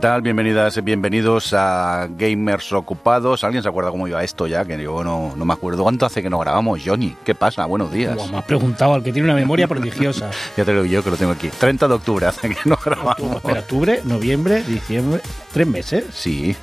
¿Qué tal? Bienvenidas, bienvenidos a Gamers Ocupados. ¿Alguien se acuerda cómo iba esto ya? Que yo no, no me acuerdo. ¿Cuánto hace que no grabamos, Johnny? ¿Qué pasa? Buenos días. Buah, me has preguntado al que tiene una memoria prodigiosa. Ya te lo digo yo que lo tengo aquí. 30 de octubre hace que no grabamos. Espera, octubre, noviembre, diciembre, tres meses. Sí,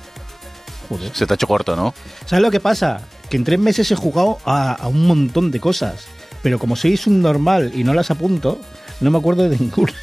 Joder. se te ha hecho corto, ¿no? ¿Sabes lo que pasa? Que en tres meses he jugado a, a un montón de cosas. Pero como sois un normal y no las apunto, no me acuerdo de ninguna.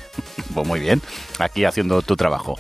Pues muy bien, aquí haciendo tu trabajo.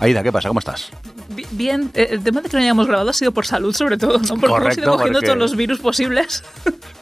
Aida, ¿qué pasa? ¿Cómo estás? Bi- Bien, eh, el tema de que no hayamos grabado ha sido por salud, sobre todo, ¿no? Porque hemos Correcto, ido cogiendo porque- todos los virus posibles.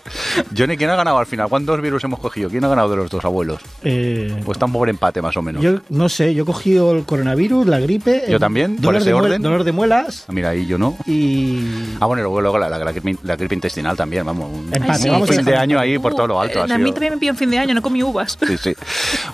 Johnny, ¿quién ha ganado al final? ¿Cuántos virus hemos cogido? ¿Quién ha ganado de los dos abuelos? Eh, Pues está un pobre empate, más o menos. yo no sé, yo he cogido el coronavirus, la gripe. Yo también, por dolor ese de orden. Dolor de muelas Ah, Mira, ahí yo no. y. Ah, bueno, luego, luego la, la, la gripe, la gripe intestinal también, vamos. Un, Empate, sí, un vamos a fin de dejar- año ahí por todo lo alto. Eh, ha a mí sido. también me en fin de año, no comí uvas. Sí, sí.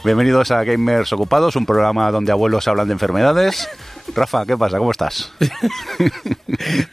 Bienvenidos a Gamers Ocupados, un programa donde abuelos hablan de enfermedades. Rafa, ¿qué pasa? ¿Cómo estás?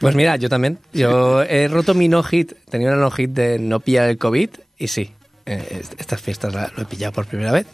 Pues mira, yo también. Yo he roto mi no-hit. Tenía una no-hit de no pillar el COVID y sí, eh, est- estas fiestas la- lo he pillado por primera vez.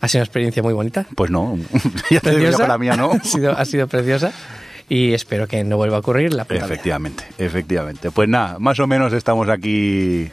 Ha sido una experiencia muy bonita. Pues no, ya te digo yo la mía no. ha, sido, ha sido preciosa y espero que no vuelva a ocurrir la puta vida. Efectivamente, efectivamente. Pues nada, más o menos estamos aquí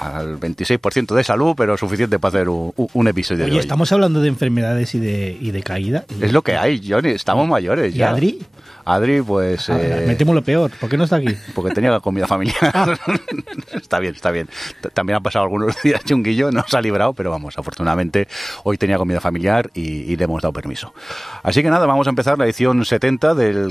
al 26% de salud, pero suficiente para hacer un, un episodio de Oye, hoy. estamos hablando de enfermedades y de, y de caída. Es lo que hay, Johnny, estamos mayores ¿Y ya. Adri? Adri, pues... Ah, eh, metemos lo peor. ¿Por qué no está aquí? porque tenía comida familiar. Ah. está bien, está bien. También han pasado algunos días chunguillo, no se ha librado, pero vamos, afortunadamente hoy tenía comida familiar y, y le hemos dado permiso. Así que nada, vamos a empezar la edición 70 del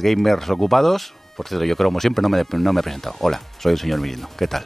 Gamers Ocupados. Por cierto, yo creo, como siempre, no me, no me he presentado. Hola, soy el señor Mirindo. ¿Qué tal?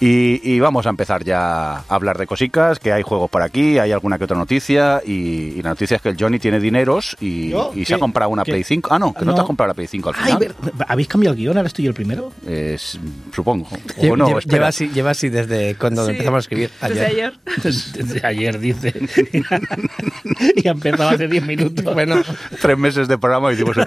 Y, y vamos a empezar ya a hablar de cositas, que hay juegos por aquí, hay alguna que otra noticia, y, y la noticia es que el Johnny tiene dineros y, y se ha comprado una ¿Qué? Play 5. Ah, no, que no, No. te has comprado la Play 5 al Ay, final. ver- ¿Habéis cambiado el guion? ¿Ahora estoy yo el primero? Es- supongo. O Lle- no, lle- lleva, así, lleva así desde cuando Sí, empezamos a escribir. Desde ayer. ayer. Desde, desde ayer, dice. y ha empezado hace 10 minutos. Bueno, Tres meses de programa y hicimos el,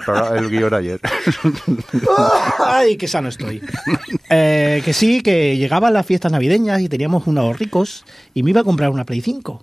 programa- el guion ayer. Ay, qué sano estoy. Eh, que sí, que llegaban las fiestas navideñas y teníamos unos ricos y me iba a comprar una Play 5.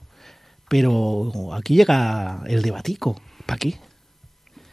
Pero aquí llega el debatico. ¿Para qué?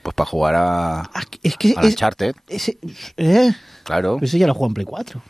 Pues para jugar a, Ah, Es que a es, Uncharted, ese, eh, claro. ese ya lo juego en Play 4.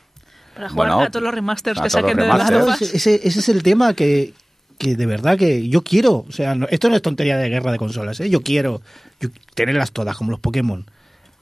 Para jugar Bueno, a todos los remasters que saquen de las Claro, ese- ese es el tema que, que de verdad que yo quiero. O sea, no- esto no es tontería de guerra de consolas, ¿eh? Yo quiero yo- tenerlas todas, como los Pokémon.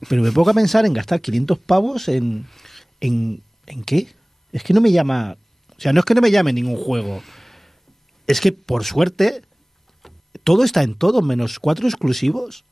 Pero me pongo a pensar en gastar 500 pavos en, en... ¿En qué? Es que no me llama... O sea, no es que no me llame ningún juego. Es que, por suerte, todo está en todo, menos cuatro exclusivos.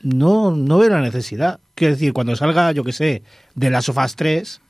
No, no veo la necesidad. Quiero decir, cuando salga, yo que sé, de las Us 3,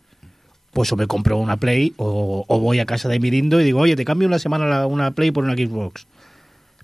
pues o me compro una Play o, o voy a casa de Mirindo y digo, oye, te cambio una semana la- una Play por una Xbox.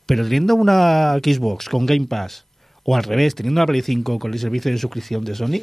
Pero teniendo una Xbox con Game Pass, o al revés, teniendo una Play 5 con el servicio de suscripción de Sony,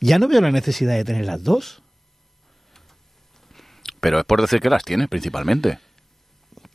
ya no veo la necesidad de tener las dos. Pero es por decir que las tienes principalmente.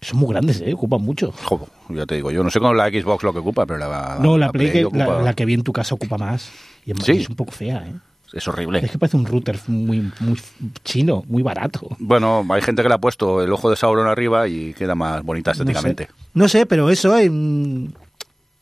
Son muy grandes, ¿eh? Ocupan mucho. Joder, ya te digo, yo no sé con la Xbox lo que ocupa, pero la, no, la, Play, que, ocupa- la, la que vi en tu casa ocupa más. Y es, Sí. es un poco fea, ¿eh? es horrible. Es que parece un router muy, muy chino, muy barato. Bueno, hay gente que le ha puesto el ojo de Sauron arriba y queda más bonita estéticamente. No sé, No sé, pero eso, eh,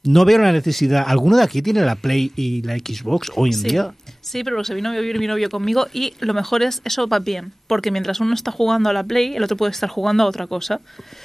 no veo la necesidad. ¿Alguno de aquí tiene la Play y la Xbox hoy en Sí. día? Sí, pero se vino a vivir mi novio conmigo y lo mejor es, eso va bien, porque mientras uno está jugando a la Play, el otro puede estar jugando a otra cosa.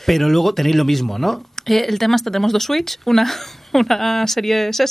Pero luego tenéis lo mismo, ¿no? Eh, el tema es que tenemos dos Switch, una, una serie S,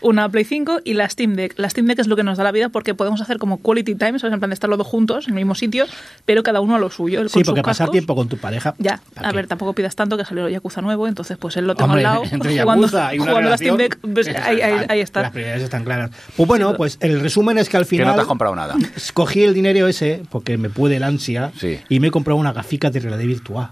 una Play 5 y la Steam Deck. La Steam Deck es lo que nos da la vida porque podemos hacer como quality time, ¿sabes? En plan de estar los dos juntos en el mismo sitio, pero cada uno a lo suyo. Él Sí, con sus porque pasar cascos. tiempo con tu pareja. Ya, ¿para a qué? ver, tampoco pidas tanto que salió Yakuza nuevo, entonces pues él lo tengo Hombre, al lado entre jugando, y una jugando la Steam relación, Deck, pues, ahí, ahí- ahí está. Las prioridades están claras. Pues bueno, pues el resumen es que al Que final. no te has comprado nada. Cogí el dinero ese porque me puede el ansia Sí. y me he comprado una gafica de realidad virtual.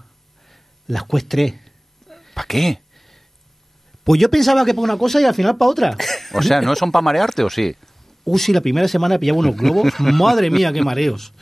Las Quest 3. ¿Para qué? Pues yo pensaba que para una cosa y al final para otra. O sea, ¿no son para marearte o sí? Uh, sí, la primera semana pillaba unos globos. Madre mía, qué mareos.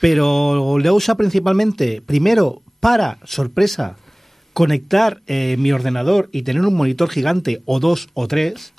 Pero le usa principalmente, primero, para, sorpresa, conectar eh, mi ordenador y tener un monitor gigante o dos o tres,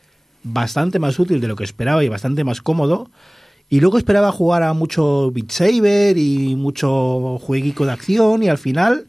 bastante más útil de lo que esperaba y bastante más cómodo. Y luego esperaba jugar a mucho Beat Saber y mucho jueguico de acción y al final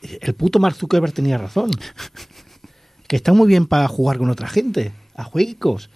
eh, el puto Mark Zuckerberg tenía razón. que está muy bien para jugar con otra gente, a juegos.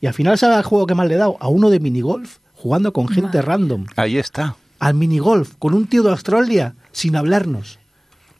Y al final, ¿sabes el juego que más le he dado? A uno de minigolf, jugando con gente Madre. random. Ahí está. Al minigolf, con un tío de Australia, sin hablarnos.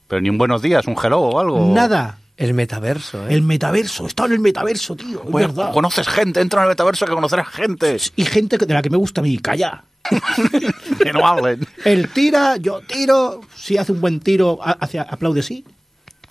Pero ni un buenos días, un hello o algo. Nada. El metaverso, ¿eh? El metaverso, está en el metaverso, tío. Es Bueno, verdad. conoces gente, entra en el metaverso que conocerás gente. Y gente que- de la que me gusta a mí, calla. que no hablen. Él tira, yo tiro. Si hace un buen tiro, ha- hace, aplaude sí.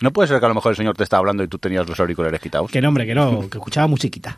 No puede ser que a lo mejor el señor te está hablando y tú tenías los auriculares quitados. Que no, hombre, que no, que escuchaba musiquita.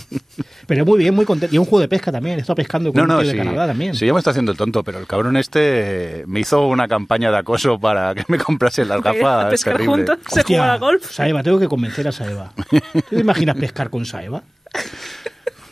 Pero muy bien, muy contento. Y un juego de pesca también. Estado pescando con No, un no, tío sí. de Canadá también. Sí, yo me está haciendo el tonto, pero el cabrón este me hizo una campaña de acoso para que me comprase las gafas. pescar terrible. juntos. Se Hostia, juega al golf. Saeva, tengo que convencer a Saeva. ¿Tú te imaginas pescar con Saeva?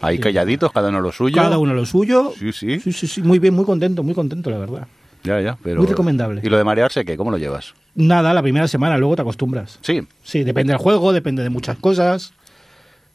Ahí calladitos, cada uno lo suyo. Cada uno lo suyo. Sí, sí. Sí, sí, sí. Muy bien, muy contento, muy contento, la verdad. Ya, ya, pero... Muy recomendable. ¿Y lo de marearse qué? ¿Cómo lo llevas? Nada, la primera semana, luego te acostumbras. Sí. Sí, depende del juego, depende de muchas cosas.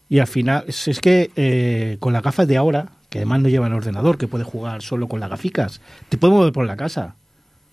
Y al final, es, que eh, con las gafas de ahora, que además no llevan ordenador, que puedes jugar solo con las gaficas, te puedes mover por la casa.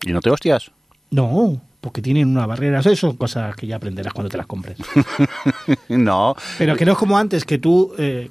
¿Y no te hostias? No, porque tienen una barrera. Eso son cosas que ya aprenderás cuando te las compres. no. Pero que no es como antes, que tú, eh,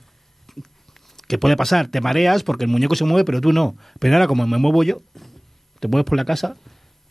que puede pasar, te mareas porque el muñeco se mueve, pero tú no. Pero ahora como me muevo yo, te mueves por la casa.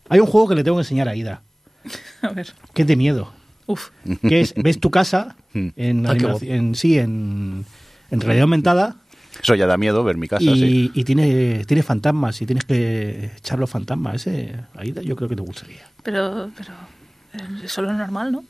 Hay un juego que le tengo que enseñar a Ida, A ver. que es de miedo. Uf. Que es, ves tu casa en, Ah, en sí, en, en realidad aumentada Eso ya da miedo ver mi casa, y, sí. y tiene, tiene fantasmas y tienes que echar los fantasmas. Ese, Aida, yo creo que te gustaría. Pero, pero. eh, Eso es lo normal, ¿no?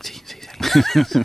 Sí, sí, sí.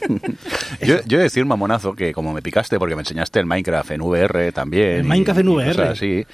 Yo, yo he de decir, mamonazo, que como me picaste porque me enseñaste el Minecraft en VR también. El y- Minecraft en VR. así,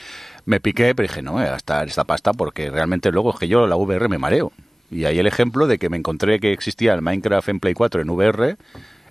me piqué, pero dije, no, voy a gastar esta pasta porque realmente luego es que yo la VR me mareo. Y ahí el ejemplo de que me encontré que existía el Minecraft en Play 4 en VR.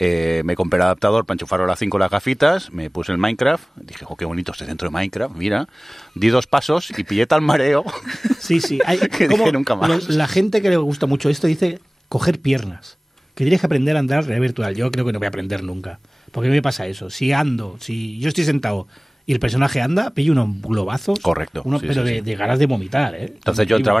eh, me compré el adaptador para enchufarlo a las 5 las gafitas, me puse el Minecraft, dije, oh, qué bonito este centro de Minecraft, mira, di dos pasos y pillé tal mareo. Sí, sí. Hay, Que dije nunca más. los- la gente que le gusta mucho esto dice coger piernas. Que tienes que aprender a andar realidad virtual. Yo creo que no voy a aprender nunca. Porque a mí me pasa eso. Si ando, si yo estoy sentado y el personaje anda, pillo unos globazos. Correcto, sí, pero sí, de, sí. de ganas de vomitar, ¿eh? Entonces yo entraba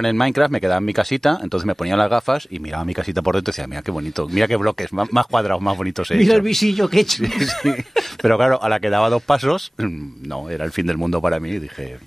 en el Minecraft, me quedaba en mi casita, entonces me ponía las gafas y miraba mi casita por dentro y decía, mira qué bonito, mira qué bloques, más, más cuadrados, más bonitos he Mira hecho". el visillo que he hecho. Pero claro, a la que daba dos pasos, mm, no, era el fin del mundo para mí. y Dije,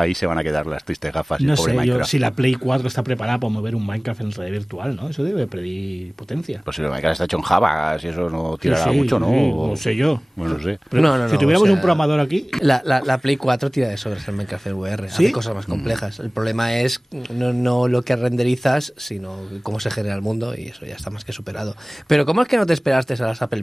ahí se van a quedar las tristes gafas y No el pobre sé yo si la Play 4 está preparada para mover un Minecraft en realidad virtual, ¿no? Eso debe pedir potencia. Pues si el Minecraft está hecho en Java, si eso no tirará Sí, sí, mucho, ¿no? sí, O- no sé yo. Bueno, no sé. Pero No, no, si tuviéramos o sea, un programador aquí, La, la, la Play 4 tira de sobres el Minecraft en VR. ¿Sí? Hace cosas más complejas. El problema es no, no lo que renderizas, sino cómo se genera el mundo y eso ya está más que superado. Pero ¿cómo es que no te esperaste a las Apple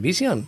Vision?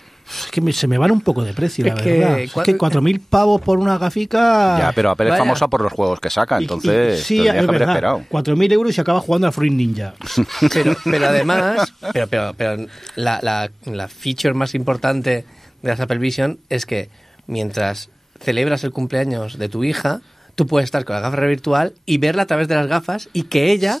Es que me- se me van un poco de precio, la Es que verdad. Es que 4.000 pavos por una gafica... Ya, pero Apple es famosa por los juegos que saca, Y- y- entonces sí, es haber verdad. esperado. 4.000 euros y acaba jugando a Fruit Ninja. Pero, pero además, pero, pero, pero la, la, la feature más importante de las Apple Vision es que mientras celebras el cumpleaños de tu hija, tú puedes estar con la gafa virtual y verla a través de las gafas y que ella,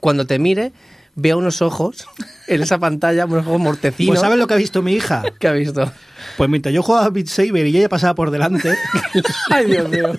cuando te mire, vea unos ojos en esa pantalla, unos ojos mortecinos. Pues ¿sabes lo que ha visto mi hija? que ha visto? Pues mientras yo jugaba a Beat Saber y ella pasaba por delante, Ay, Dios mío.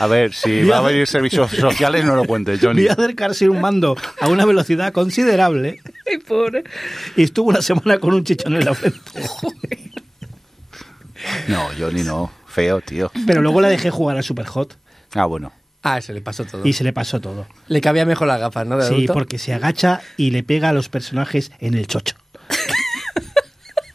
A ver, si a va a venir servicios sociales, no lo cuentes, Johnny. vi acercarse un mando a una velocidad considerable Ay, pobre. y estuvo una semana con un chichón en la frente. No, Johnny no. Feo, tío. Pero luego la dejé jugar al Super Hot Ah, bueno. Ah, se le pasó todo. y se le pasó todo. Le cabía mejor las gafas, ¿no? De Sí, adulto. porque se agacha y le pega a los personajes en el chocho.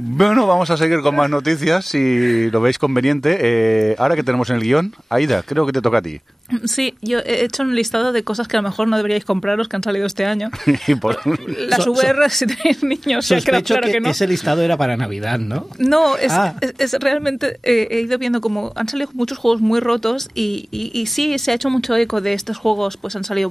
Bueno, vamos a seguir con más noticias, si lo veis conveniente. Eh, ahora que tenemos en el guion, Aida, creo que te toca a ti. Sí, yo he hecho un listado de cosas que a lo mejor no deberíais compraros que han salido este año. Y por- Las So- so- VR, si tenéis niños, ya Sospecho claro que, que, no. ese listado era para Navidad, ¿no? No, es, Ah. es, es realmente. eh, he ido viendo como han salido muchos juegos muy rotos y, y, y sí, se ha hecho mucho eco de estos juegos, pues han salido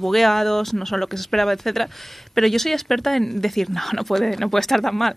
bugueados, no son lo que se esperaba, etcétera. Pero yo soy experta en decir, no, no puede, no puede estar tan mal.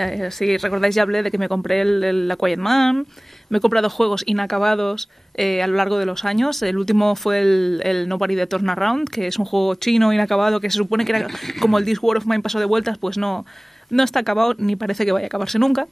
Eh, si recordáis, ya hablé de que me compré el, el- la Quiet Man, me he comprado juegos inacabados eh, a lo largo de los años. El último fue el, el Nobody de Turnaround, que es un juego chino inacabado que se supone que era como el This War of Mine pasó de vueltas, pues no, no está acabado ni parece que vaya a acabarse nunca.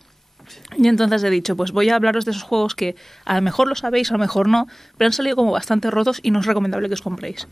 Y entonces he dicho, pues voy a hablaros de esos juegos que a lo mejor lo sabéis, a lo mejor no, pero han salido como bastante rotos y no es recomendable que os compréis.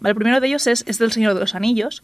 Vale, el primero de ellos es, es del Señor de los Anillos,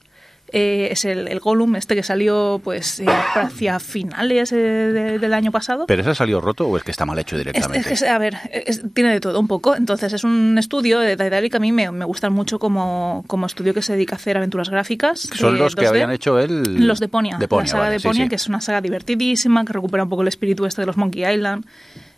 eh, es el, el Gollum, este que salió pues eh, hacia finales eh, de- del año pasado. ¿Pero ese ha salido roto o es que está mal hecho directamente? es- es- a ver, es- tiene de todo un poco. Entonces, es un estudio de Daedalic que a mí me, me gusta mucho como, como estudio que se dedica a hacer aventuras gráficas. Son los que 2D. habían hecho el... Los de Ponia, Deponia, la saga vale, de sí, Ponia, sí. que es una saga divertidísima, que recupera un poco el espíritu este de los Monkey Island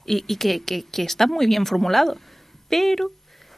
y, y que, que- que está muy bien formulado. Pero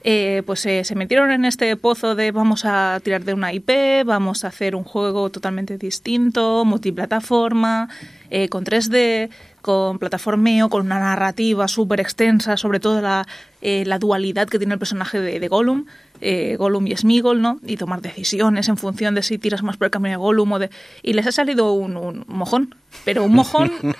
eh, pues eh, se metieron en este pozo de vamos a tirar de una IP, vamos a hacer un juego totalmente distinto, multiplataforma, eh, con 3D, con plataformeo, con una narrativa súper extensa, sobre todo la, eh, la dualidad que tiene el personaje de, de Gollum, eh, Gollum y Smeagol, ¿no? Y tomar decisiones en función de si tiras más por el camino de Gollum o de... Y les ha salido un, un mojón, pero un mojón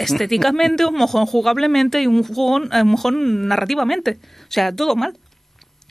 estéticamente, un mojón jugablemente y un, jugón- un mojón narrativamente. O sea, todo mal.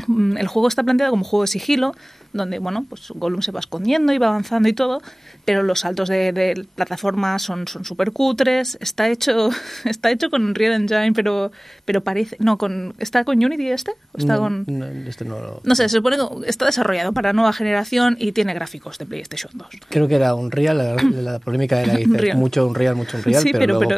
Mm, El juego está planteado como juego de sigilo, donde, bueno, pues Gollum se va escondiendo y va avanzando y todo, pero los saltos de, de plataforma son son súper cutres. Está hecho está hecho con Unreal Engine, pero pero parece... No, con ¿está con Unity este? ¿O está No, con...? no, este no lo- No sé, se supone que está desarrollado para nueva generación y tiene gráficos de PlayStation 2. Creo que era un real, la, la polémica era que dices, Unreal. mucho un real, mucho un real, Sí, pero, pero- luego pero-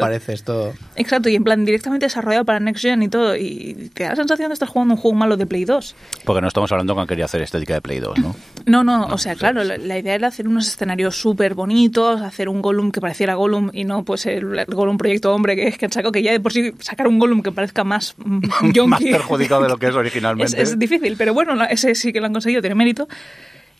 parece esto... Exacto, y en plan directamente desarrollado para Next Gen y todo, y te da la sensación de estar jugando un juego malo de Play 2. Porque no estamos hablando que han querido hacer estética de Play 2, ¿no? No, no, o sea, claro, la, la idea era hacer unos escenarios súper bonitos, hacer un Gollum que pareciera Gollum y no pues el, el Gollum Proyecto Hombre que, que han sacado, que ya de por sí sacar un Gollum que parezca más mm, Más perjudicado de lo que es originalmente. es difícil, pero bueno, ese sí que lo han conseguido, tiene mérito.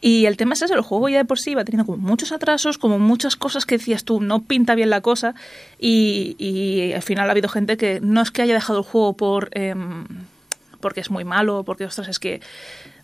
Y el tema es eso, el juego ya de por sí iba teniendo como muchos atrasos, como muchas cosas que decías tú, no pinta bien la cosa, y, y al final ha habido gente que no es que haya dejado el juego por em, porque es muy malo, porque ostras, es que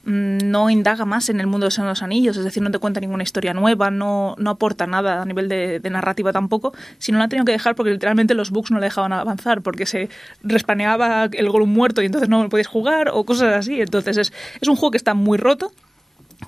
no indaga más en el mundo de los Anillos, es decir, no te cuenta ninguna historia nueva, no, no aporta nada a nivel de, de narrativa tampoco, sino lo han tenido que dejar porque literalmente los bugs no le dejaban avanzar, porque se respaneaba el Gollum muerto y entonces no lo podías jugar, o cosas así. Entonces es, es un juego que está muy roto,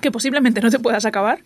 que posiblemente no te puedas acabar,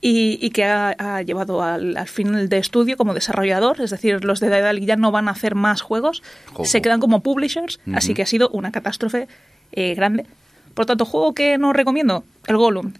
y, y que ha, ha llevado al, al final de estudio como desarrollador, es decir, los de Daedalic ya no van a hacer más juegos, Joder. se quedan como publishers, así que ha sido una catástrofe eh, grande. Por tanto, juego que no recomiendo, el Gollum.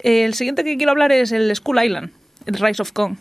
El siguiente que quiero hablar es el Skull Island, el Rise of Kong.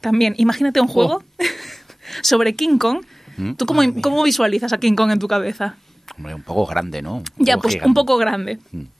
También, imagínate un juego sobre King Kong. Mm. ¿Tú cómo, cómo visualizas a King Kong en tu cabeza? Hombre, un poco grande, ¿no? Un Ya, pues gigante. un poco grande.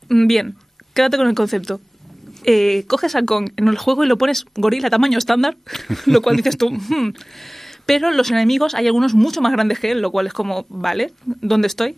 Mm, Bien, quédate con el concepto. Eh, coges a Kong en el juego y lo pones gorila tamaño estándar, lo cual dices tú. "Hmm". Pero los enemigos hay algunos mucho más grandes que él, lo cual es como, vale, ¿dónde estoy?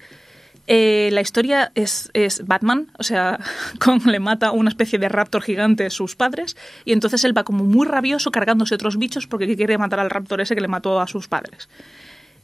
Eh, la historia es, es Batman, o sea, Kong le mata a una especie de raptor gigante a sus padres y entonces él va como muy rabioso cargándose otros bichos porque quiere matar al raptor ese que le mató a sus padres.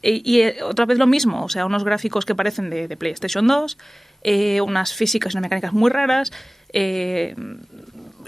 Y, y, eh, otra vez lo mismo, o sea, unos gráficos que parecen de, PlayStation 2, eh, unas físicas y unas mecánicas muy raras,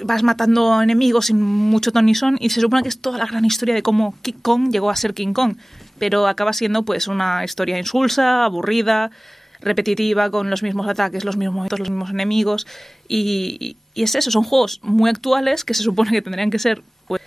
vas matando enemigos sin mucho ton ni son, y se supone que es toda la gran historia de cómo King Kong llegó a ser King Kong, pero acaba siendo pues una historia insulsa, aburrida, repetitiva, con los mismos ataques, los mismos momentos, los mismos enemigos, y, y es eso, son juegos muy actuales que se supone que tendrían que ser pues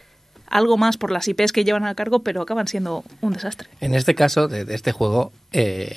algo más por las IPs que llevan a cargo, pero acaban siendo un desastre. En este caso, de, de este juego, eh,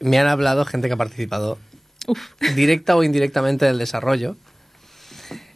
me han hablado gente que ha participado Uf. directa o indirectamente del desarrollo,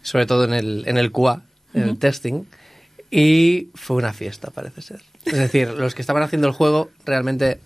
sobre todo en el, en el QA, en el testing, y fue una fiesta, parece ser. Es decir, los que estaban haciendo el juego, realmente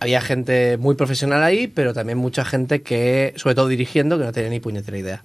había gente muy profesional ahí, pero también mucha gente que, sobre todo dirigiendo, que no tenía ni puñetera idea.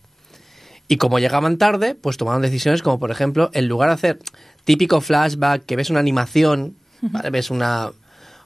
Y como llegaban tarde, pues tomaron decisiones como, por ejemplo, en lugar de hacer típico flashback, que ves una animación, ¿vale? ves una,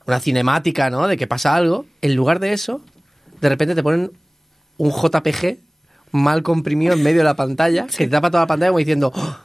una cinemática, ¿no? De que pasa algo, en lugar de eso, de repente te ponen un JPG mal comprimido en medio de la pantalla, que te tapa toda la pantalla como diciendo, "Oh,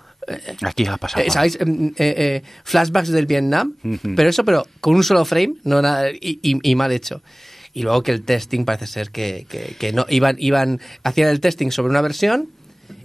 Aquí ha pasado. eh, ¿sabéis? Em, eh, eh, flashbacks del Vietnam, pero eso, pero con un solo frame, no nada, y, y- y mal hecho. Y luego que el testing parece ser que, que- que no iban, iban, hacían el testing sobre una versión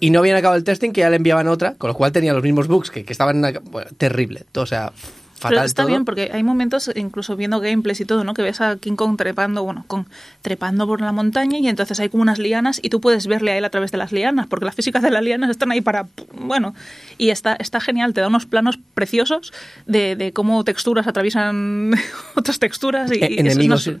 y no habían acabado el testing que ya le enviaban otra, con lo cual tenía los mismos bugs que, que estaban bueno, terrible. Todo, o sea, fatal Pero está todo. bien porque hay momentos, incluso viendo gameplays y todo, ¿no? Que ves a King Kong trepando, bueno, con, trepando por la montaña y entonces hay como unas lianas y tú puedes verle a él a través de las lianas, porque las físicas de las lianas están ahí para, bueno, y está, está genial, te da unos planos preciosos de, de cómo texturas atraviesan otras texturas y, y eso enemigos, nos-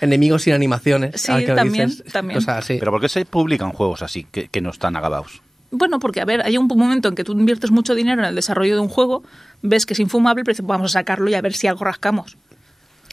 enemigos sin animaciones. Sí, también, dices, también. así. Pero ¿por qué se publican juegos así que, que no están acabados? Bueno, porque a ver, hay un momento en que tú inviertes mucho dinero en el desarrollo de un juego, ves que es infumable, pero vamos a sacarlo y a ver si algo rascamos.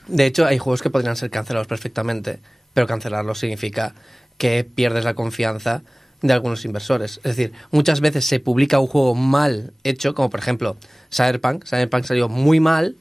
De hecho, hay juegos que podrían ser cancelados perfectamente, pero cancelarlos significa que pierdes la confianza de algunos inversores. Es decir, muchas veces se publica un juego mal hecho, como por ejemplo Cyberpunk. Cyberpunk salió muy mal,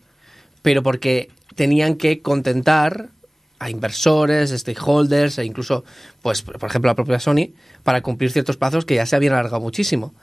pero porque tenían que contentar a inversores, stakeholders e incluso, pues, por ejemplo, la propia Sony, para cumplir ciertos plazos que ya se habían alargado muchísimo.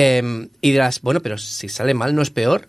Eh, y dirás, bueno, pero si sale mal no es peor.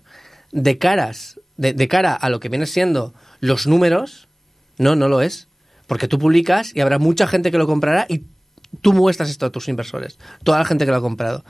De caras, de, cara a lo que viene siendo los números, no, no lo es. Porque tú publicas y habrá mucha gente que lo comprará y tú muestras esto a tus inversores, toda la gente que lo ha comprado.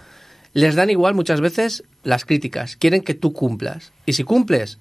Les dan igual muchas veces las críticas, quieren que tú cumplas. Y si cumples,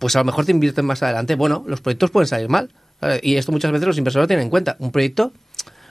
pues a lo mejor te invierten más adelante. Bueno, los proyectos pueden salir mal. ¿vale? Y esto muchas veces los inversores lo tienen en cuenta. Un proyecto,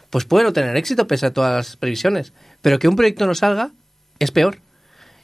pues puede no tener éxito pese a todas las previsiones. Pero que un proyecto no salga es peor.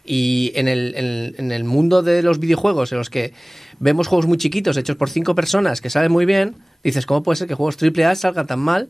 Y en el, en, el mundo de los videojuegos, en los que vemos juegos muy chiquitos hechos por cinco personas que salen muy bien, dices, ¿cómo puede ser que juegos AAA salgan tan mal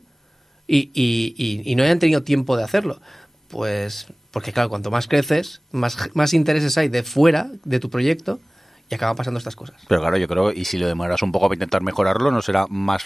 y, y, y, y no hayan tenido tiempo de hacerlo? Pues porque, claro, cuanto más creces, más, más intereses hay de fuera de tu proyecto y acaban pasando estas cosas. Pero claro, yo creo, y si lo demoras un poco para intentar mejorarlo, ¿no será más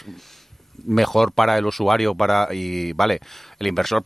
mejor para el usuario para y vale, el inversor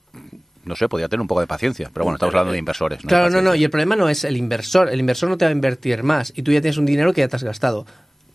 no sé, podría tener un poco de paciencia, pero bueno, estamos hablando de inversores. ¿no? Claro, no, no, y el problema no es el inversor. El inversor no te va a invertir más y tú ya tienes un dinero que ya te has gastado.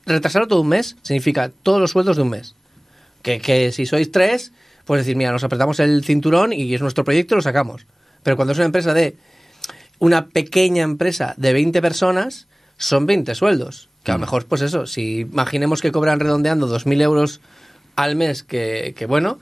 Retrasarlo todo un mes significa todos los sueldos de un mes. Que, que si sois tres, pues decir, mira, nos apretamos el cinturón y es nuestro proyecto y lo sacamos. Pero cuando es una empresa de una pequeña empresa de 20 personas, son 20 sueldos. Que a lo mejor, pues eso, si imaginemos que cobran redondeando 2.000 euros al mes, que, que bueno,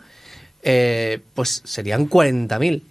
eh, pues serían 40.000.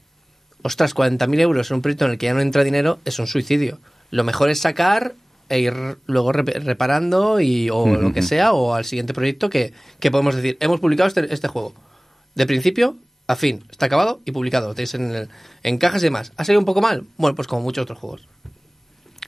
Ostras, 40.000 euros en un proyecto en el que ya no entra dinero es un suicidio. Lo mejor es sacar e ir luego rep- reparando y, o lo que sea, o al siguiente proyecto que, que podemos decir, hemos publicado este, este juego. De principio a fin, está acabado y publicado. Lo tenéis en, el- en cajas y demás. ¿Ha salido un poco mal? Bueno, pues como muchos otros juegos.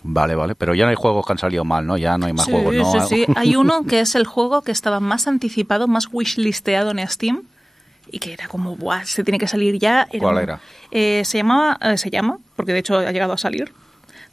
Vale, vale, pero ya no hay juegos que han salido mal, ¿no? Ya no hay más sí, juegos, ¿no? sí. Hay uno que es el juego que estaba más anticipado, más wishlisteado en Steam y que era como, Buah, se tiene que salir ya. ¿Cuál un- era? Eh, se llamaba, eh, se llama, porque de hecho ha llegado a salir,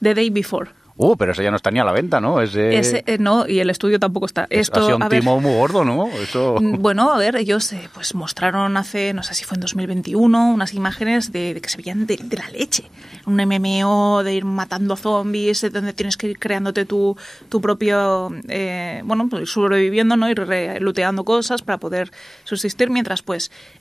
The Day Before. Uh, pero ese ya no está ni a la venta, ¿no? Ese, Ese, eh, no, y el estudio tampoco está. es- Esto, ha sido un a ver, timo muy gordo, ¿no? Eso... Mm, Bueno, a ver, ellos eh, pues mostraron hace, no sé si fue en 2021, unas imágenes de, de que se veían de, de la leche. Un MMO de ir matando zombies, de donde tienes que ir creándote tu, tu propio, eh, bueno, pues sobreviviendo, ¿no? Ir looteando cosas para poder subsistir, mientras pues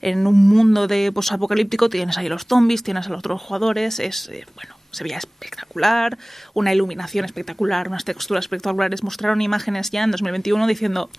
en un mundo de apocalíptico tienes ahí los zombies, tienes a los otros jugadores, es, eh, bueno, se veía espectacular, una iluminación espectacular, unas texturas espectaculares. Mostraron imágenes ya en 2021 diciendo,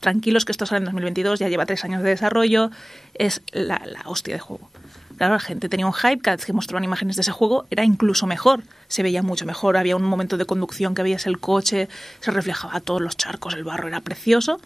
tranquilos que esto sale en 2022, ya lleva tres años de desarrollo, es la, hostia de juego. Claro, la gente tenía un hype, cada vez que mostraban imágenes de ese juego era incluso mejor, se veía mucho mejor, había un momento de conducción que veías el coche, se reflejaba todos los charcos, el barro, era precioso.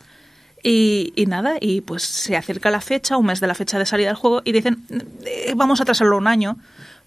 Y, y nada, y pues se acerca la fecha, un mes de la fecha de salida del juego, y dicen, "Eh, vamos a atrasarlo un año,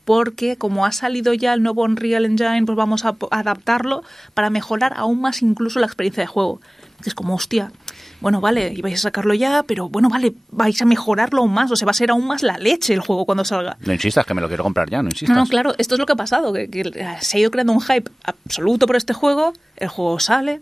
porque como ha salido ya el nuevo Unreal Engine, pues vamos a adaptarlo para mejorar aún más incluso la experiencia de juego. Que es como, hostia, bueno, vale, ibais a sacarlo ya, pero bueno, vale, vais a mejorarlo aún más, o sea, va a ser aún más la leche el juego cuando salga. No insistas, que me lo quiero comprar ya, no insistas. No, no, claro, esto es lo que ha pasado, que, que se ha ido creando un hype absoluto por este juego, el juego sale...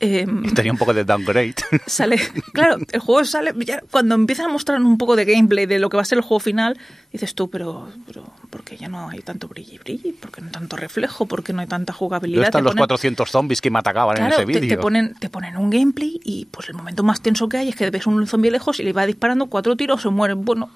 em, Tenía un poco de downgrade. sale, claro, el juego sale, ya cuando empiezan a mostrar un poco de gameplay de lo que va a ser el juego final, dices tú, pero, pero ¿por qué ya no hay tanto brilli brilli? ¿Por qué no hay tanto reflejo? ¿Por qué no hay tanta jugabilidad? ¿Dónde están Te los ponen- 400 zombies que me atacaban Claro, en ese te, te vídeo? ponen, te ponen un gameplay y pues el momento más tenso que hay es que ves un zombie lejos y le va disparando cuatro tiros, se muere. Bueno,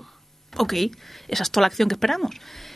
ok, esa es toda la acción que esperamos.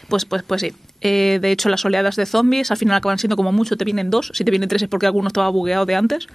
Pues, pues, pues sí. Eh, de hecho, las oleadas de zombies al final acaban siendo como mucho, te vienen dos. Si te vienen tres es porque alguno estaba bugueado de antes.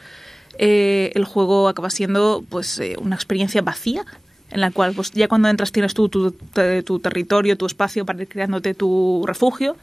Eh, el juego acaba siendo pues eh, una experiencia vacía en la cual pues ya cuando entras tienes tú tu, te- tu territorio, tu espacio para ir creándote tu refugio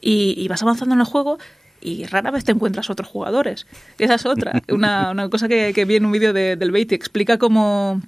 y, y vas avanzando en el juego y rara vez te encuentras otros jugadores. Esa es otra. Una, una cosa que, que vi en un vídeo de- del Beatty explica cómo,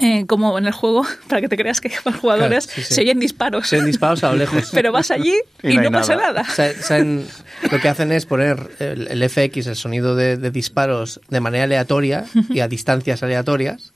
eh, cómo en el juego, para que te creas que hay más jugadores, Claro, sí, sí. se oyen disparos. Se ven disparos a lo lejos. Pero vas allí Y y, no pasa nada. lo que hacen es poner el, el FX, el sonido de, de disparos, de manera aleatoria y a distancias aleatorias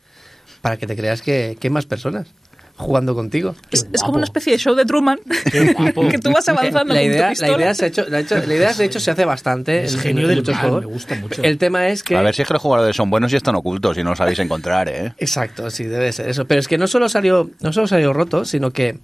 para que te creas que, que hay más personas. Jugando contigo. Es, es como una especie de show de Truman que tú vas avanzando la con idea, tu la idea, se ha hecho, la, hecho- la idea, de hecho, se hace bastante Es en, genio en del muchos mal, juegos. me gusta mucho. El tema es que... A ver si es que los jugadores son buenos y están ocultos y no los sabéis encontrar, ¿eh? Exacto, sí, debe ser eso. Pero es que no solo salió, no solo salió roto, sino que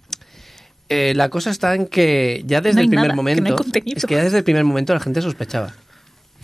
eh, la cosa está en que ya desde No el primer nada, que no hay momento. es que ya desde el primer momento la gente sospechaba.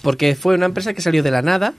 Porque fue una empresa que salió de la nada.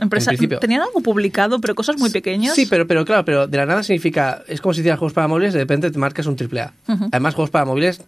Empresa- en. Tenían algo publicado, pero cosas muy pequeñas. Sí, pero, pero claro, pero de la nada significa. Es como si hicieras juegos para móviles y de repente te marcas un triple A. Además, juegos para móviles.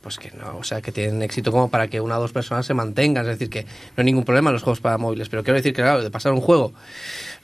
Pues que no, o sea, que tienen éxito como para que una o dos personas se mantengan. Es decir, que no hay ningún problema los juegos para móviles. Pero quiero decir que, claro, de pasar un juego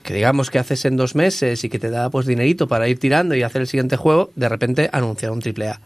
que digamos que haces en dos meses y que te da pues dinerito para ir tirando y hacer el siguiente juego, de repente anunciar un triple A.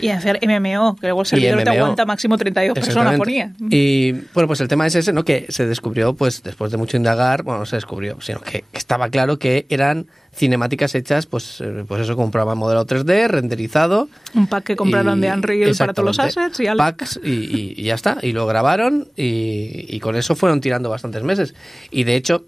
Y hacer MMO, que luego el servidor te MMO. aguanta máximo 32 personas, ponía. Y bueno, pues el tema es ese, ¿no? Que se descubrió, pues después de mucho indagar, bueno, no se descubrió, sino que estaba claro que eran cinemáticas hechas, pues, eh, pues eso, con un programa modelado 3D, renderizado. Un pack que compraron y- de Unreal para todos los assets y ala. Packs y, y- y ya está. Y lo grabaron y, y con eso fueron tirando bastantes meses. Y de hecho,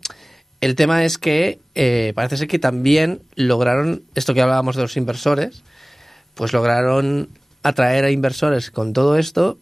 el tema es que eh, parece ser que también lograron, esto que hablábamos de los inversores, pues lograron atraer a inversores con todo esto,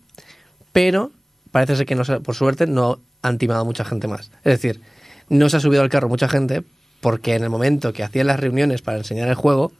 pero parece ser que no, por suerte no han timado a mucha gente más. Es decir, no se ha subido al carro mucha gente porque en el momento que hacían las reuniones para enseñar el juego,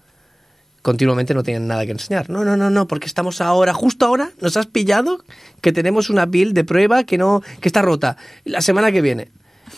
continuamente no tienen nada que enseñar. No, no, no, no, porque estamos ahora, justo ahora, nos has pillado que tenemos una build de prueba que no, que está rota. La semana que viene.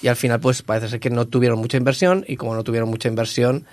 Y al final, pues parece ser que no tuvieron mucha inversión, y como no tuvieron mucha inversión,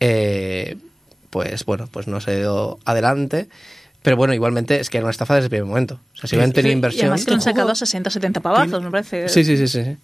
eh, pues bueno, pues no se dio adelante. Pero bueno, igualmente es que era una estafa desde el primer momento. O sea, si hubieran tenido Y inversión. además que lo han sacado a 60, 70 pavazos, me parece. Sí, sí, sí, sí. sí.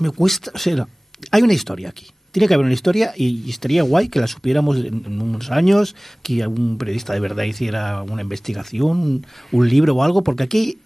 me cuesta, o sea, hay una historia aquí. Tiene que haber una historia y, y estaría guay que la supiéramos en, en unos años, que algún periodista de verdad hiciera una investigación, un, un libro o algo, porque aquí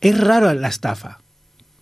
es raro la estafa.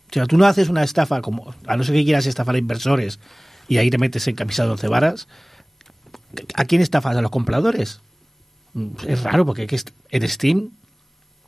O sea, tú no haces una estafa como, a no ser que quieras estafar a inversores y ahí te metes en camisa de once varas. ¿A quién estafas? ¿A los compradores? Es raro porque en Steam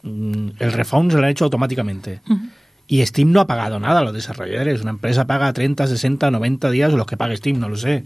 mm, el refund se lo han hecho automáticamente. Y Steam no ha pagado nada a los desarrolladores. Una empresa paga 30, 60, 90 días o los que pague Steam, no lo sé.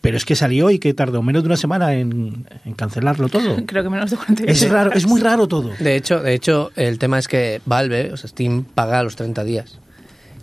Pero es que salió y que tardó menos de una semana en, en cancelarlo todo. Creo que menos de 48 Es raro, es muy raro todo. De hecho, de hecho, el tema es que Valve, o sea, Steam, paga a los 30 días.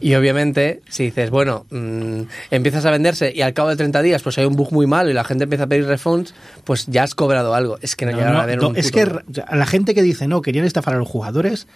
Y obviamente, si dices, bueno, mm, empiezas a venderse y al cabo de 30 días pues hay un bug muy malo y la gente empieza a pedir refunds, pues ya has cobrado algo. Es que no, No, a no, un es que a la gente que dice no, querían estafar a los jugadores,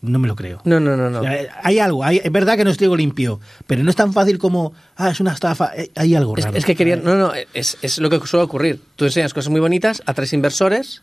no me lo creo. No, no, no, no. Hay algo, hay- es verdad que no estoy limpio, pero no es tan fácil como, ah, es una estafa, eh, hay algo Es, raro. es que querían. No, no, es, es lo que suele ocurrir. Tú enseñas cosas muy bonitas, atraes inversores.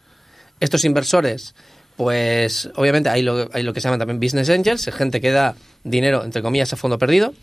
Estos inversores, pues obviamente hay lo, hay lo que se llaman también business angels, gente que da dinero, entre comillas, a fondo perdido.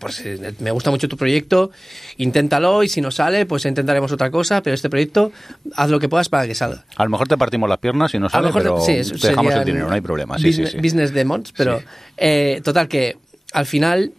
Pues eh, me gusta mucho tu proyecto, inténtalo y si no sale, pues intentaremos otra cosa, pero este proyecto haz lo que puedas para que salga. A lo mejor te partimos las piernas y no A sale, lo mejor pero sí, eso te dejamos el dinero, no hay problema. Sí, business, sí, sí. business demons, pero eh, total que al final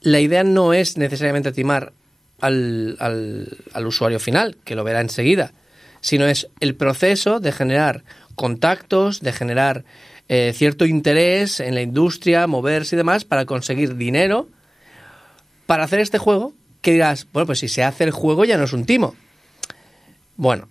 la idea no es necesariamente timar al, al, al usuario final, que lo verá enseguida, sino es el proceso de generar contactos, de generar eh, cierto interés en la industria, moverse y demás para conseguir dinero para hacer este juego que dirás, bueno, pues si se hace el juego ya no es un timo. Bueno,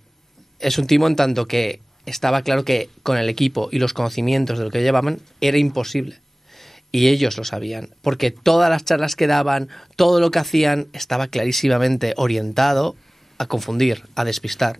es un timo en tanto que estaba claro que con el equipo y los conocimientos de lo que llevaban era imposible. Y ellos lo sabían, porque todas las charlas que daban, todo lo que hacían, estaba clarísimamente orientado a confundir, a despistar.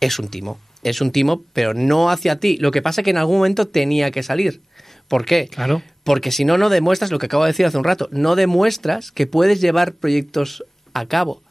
Es un timo, es un timo, pero no hacia ti. Lo que pasa es que en algún momento tenía que salir. ¿Por qué? Claro. Porque si no, no demuestras lo que acabo de decir hace un rato. No demuestras que puedes llevar proyectos a cabo.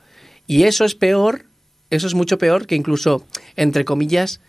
Y eso es peor, eso es mucho peor que incluso, entre comillas,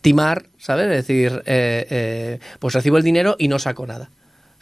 timar, ¿sabes? Es decir, eh, eh, pues recibo el dinero y no saco nada.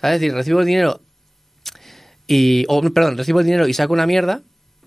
¿Sabes? Es decir, recibo el dinero y. O, perdón, recibo el dinero y saco una mierda,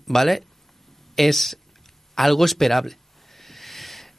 ¿vale? Es algo esperable.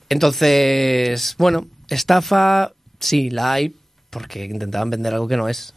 Entonces, bueno, estafa, sí, la hay, porque intentaban vender algo que no es.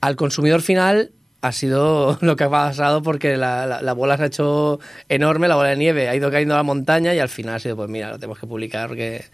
Al consumidor final ha sido lo que ha pasado porque la, la- la bola se ha hecho enorme, la bola de nieve ha ido cayendo a la montaña y al final ha sido, pues mira, lo tenemos que publicar porque...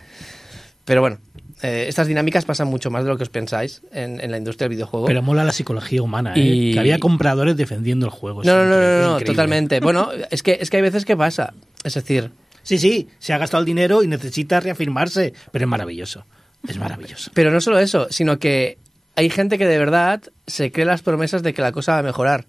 Pero bueno, eh, estas dinámicas pasan mucho más de lo que os pensáis en, en la industria del videojuego. Pero mola la psicología humana, ¿eh? Que había compradores defendiendo el juego. No, no, no, no, no, totalmente. Bueno, es que, es que hay veces que pasa. Es decir, Sí, sí, se ha gastado el dinero y necesita reafirmarse, pero es maravilloso. Es maravilloso. pero no solo eso, sino que hay gente que de verdad se cree las promesas de que la cosa va a mejorar.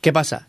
¿Qué pasa?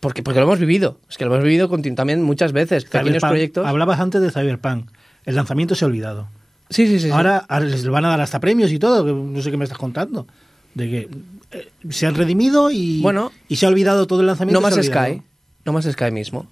Porque, porque lo hemos vivido. Es que lo hemos vivido también muchas veces. Pequeños proyectos. Hablabas antes de Cyberpunk. El lanzamiento se ha olvidado. Sí, sí, sí. sí. Ahora, ahora les van a dar hasta premios y todo, no sé qué me estás contando. De que eh, se han redimido y, Bueno. y se ha olvidado todo el lanzamiento. No más. Sky. No más Sky mismo.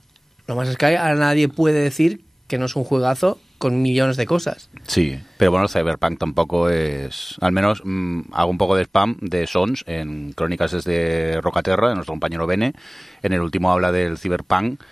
No más Sky, ahora nadie puede decir que no es un juegazo con millones de cosas. Sí, pero bueno, el Cyberpunk tampoco es... Al menos mm, hago un poco de spam de Sons en Crónicas desde Rocaterra, de nuestro compañero Bene. En el último habla del Cyberpunk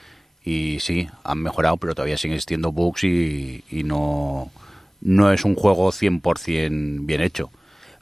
y sí, han mejorado, pero todavía siguen existiendo bugs y, y no, no es un juego 100% bien hecho.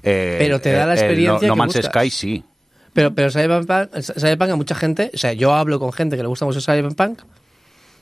Eh, Pero te da la el- el experiencia No, no que Man's buscas. Sky sí. Pero, pero Cyberpunk, Cyberpunk a mucha gente, o sea, yo hablo con gente que le gusta mucho Cyberpunk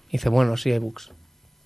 y dice, bueno, sí hay bugs.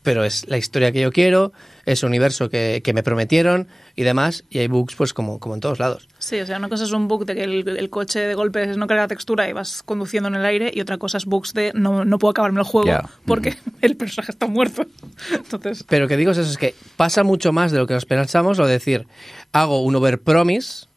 Pero es la historia que yo quiero, es el universo que, que me prometieron y demás, y hay bugs pues como, como en todos lados. Sí, o sea, una cosa es un bug de que el, el coche de golpe no carga textura y vas conduciendo en el aire, y otra cosa es bugs de no, no puedo acabarme el juego porque el personaje está muerto. Entonces, Pero que digo es eso, es que pasa mucho más de lo que nos pensamos, o decir, hago un overpromise,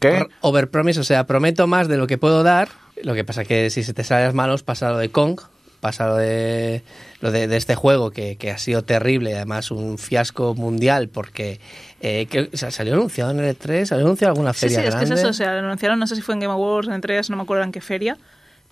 ¿Qué? Overpromise, o sea, prometo más de lo que puedo dar. Lo que pasa que si se te sale las manos, pasa lo de Kong, pasa lo de, lo de, de este juego que, que ha sido terrible, además un fiasco mundial, porque eh, que, o sea, salió anunciado en el E3, salió anunciado en alguna sí, sí, feria es que es eso. O sea, lo anunciaron, no sé si fue en Game Awards, en E3, no me acuerdo en qué feria.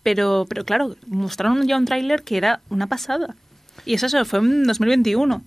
Pero, pero claro, mostraron ya un tráiler que era una pasada. Y eso se fue en 2021.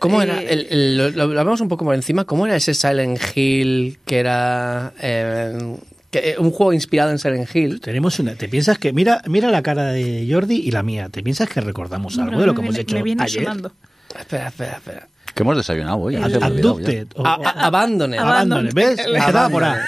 ¿Cómo Eh, era? El- el- lo, lo hablamos un poco por encima. ¿Cómo era ese Silent Hill que era eh, que- eh, un juego inspirado en Silent Hill? Tenemos una. ¿Te piensas que mira, mira la cara de Jordi y la mía? ¿Te piensas que recordamos algo Bueno, de lo que hemos viene- hecho Me viene ayer? sonando. Espera, espera, espera. Que hemos desayunado hoy. Abducted. o- A- o- a- Abandoned. Abandoned. Abandoned, ¿ves? Empezaba por A.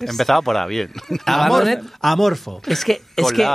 Empezaba por A, bien. Abandoned. Amorfo. Es que, es que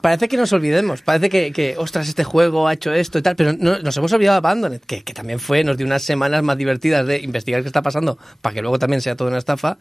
parece que nos olvidemos, parece que, que, ostras, este juego ha hecho esto y tal, pero no- nos hemos olvidado de Abandoned, que, que también fue, nos dio unas semanas más divertidas de investigar qué está pasando, para que luego también sea todo una estafa.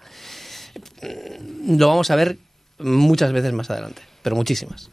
Lo vamos a ver muchas veces más adelante, pero muchísimas.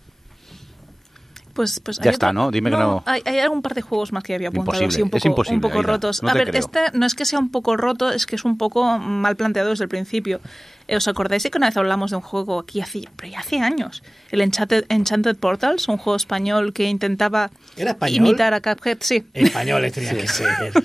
Pues, pues Ya está, ¿no? Dime que no- Hay, hay algún par de juegos más que había apuntado Imposible, así un es poco, imposible, un poco Aida, rotos. no a ver, creo. este no es que sea un poco roto, es que es un poco mal planteado desde el principio. Eh, ¿Os acordáis de que una vez hablamos de un juego aquí hace, pero ya hace años? El Enchanted, Enchanted Portals, un juego español que intentaba ¿Era español? imitar a Cuphead. Sí. Españoles tenía que ser.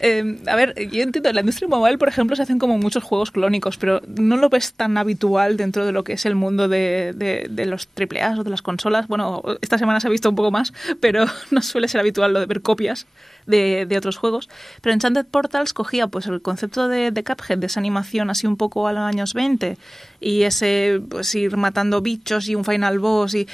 Eh, a ver, yo entiendo, en la industria mobile, por ejemplo, se hacen como muchos juegos clónicos, pero no lo ves tan habitual dentro de lo que es el mundo de, de, de los AAA o de las consolas. Bueno, esta semana se ha visto un poco más, pero no suele ser habitual lo de ver copias de, otros juegos. Pero Enchanted Portals cogía pues el concepto de, de Cuphead, de esa animación así un poco a los años 20, y ese pues ir matando bichos y un final boss y,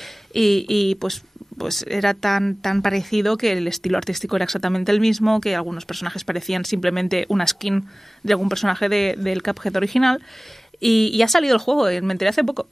y, y, pues pues era tan tan parecido que el estilo artístico era exactamente el mismo, que algunos personajes parecían simplemente una skin de algún personaje de- del Cuphead original. Y, y ha salido el juego, eh, me enteré hace poco.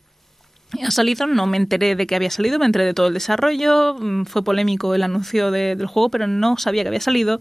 Ha salido, no me enteré de que había salido, me enteré de todo el desarrollo, mm, fue polémico el anuncio de- del juego, pero no sabía que había salido.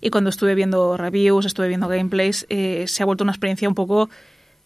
Y cuando estuve viendo reviews, estuve viendo gameplays, eh, se ha vuelto una experiencia un poco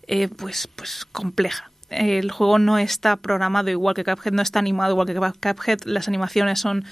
eh, pues, pues compleja. El juego no está programado igual que Cuphead, no está animado igual que Cuphead, las animaciones son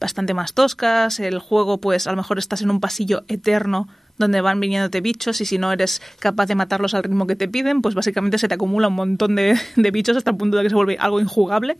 bastante más toscas, el juego pues a lo mejor estás en un pasillo eterno donde van viniéndote bichos y si no eres capaz de matarlos al ritmo que te piden, pues básicamente se te acumula un montón de, bichos hasta el punto de que se vuelve algo injugable.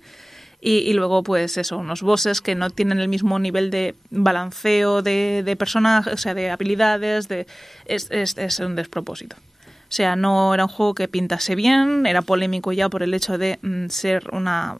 Y, luego, pues eso, unos bosses que no tienen el mismo nivel de balanceo de, personajes, o sea, de habilidades, de, es, es, es un despropósito. O sea, no era un juego que pintase bien, era polémico ya por el hecho de mm, ser una,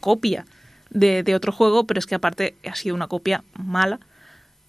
copia de otro juego, pero es que aparte ha sido una copia mala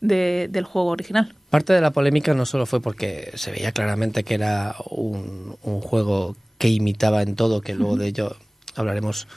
de- del juego original. Parte de la polémica no solo fue porque se veía claramente que era un, un juego que imitaba en todo, que luego de ello hablaremos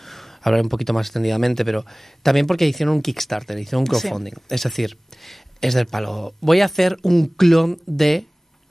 hablaré un poquito más extendidamente, pero también porque hicieron un Kickstarter, hicieron un Sí. crowdfunding. Es decir, es del palo. Voy a hacer un clon de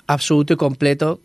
absoluto y completo,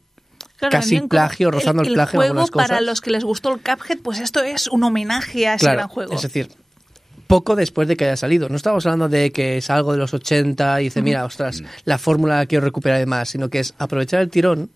Claro, casi plagio, rozando el, plagio en juego algunas cosas. para los que les gustó el Cuphead, pues esto es un homenaje a ese Claro, gran juego. Es decir, poco después de que haya salido. No estamos hablando de que es algo de los 80 y dice, mira, ostras, la fórmula la quiero recuperar y demás, sino que es aprovechar el tirón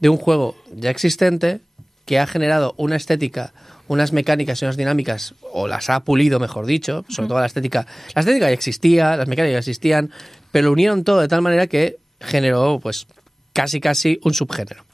de un juego ya existente que ha generado una estética, unas mecánicas y unas dinámicas, o las ha pulido, mejor dicho, sobre todo la estética. La estética ya existía, las mecánicas ya existían, pero lo unieron todo de tal manera que generó, pues, casi casi un subgénero.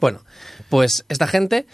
Bueno, pues esta gente,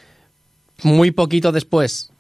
muy poquito después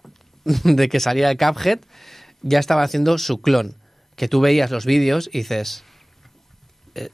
de que salía el Cuphead, ya estaba haciendo su clon. Que tú veías los vídeos y dices, eh,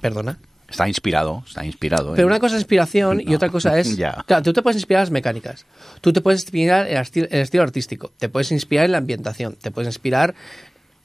perdona. Está inspirado, está inspirado. Pero en- una cosa es inspiración y otra cosa es... ya. Claro, tú te puedes inspirar en las mecánicas, tú te puedes inspirar en el esti- el estilo artístico, te puedes inspirar en la ambientación, te puedes inspirar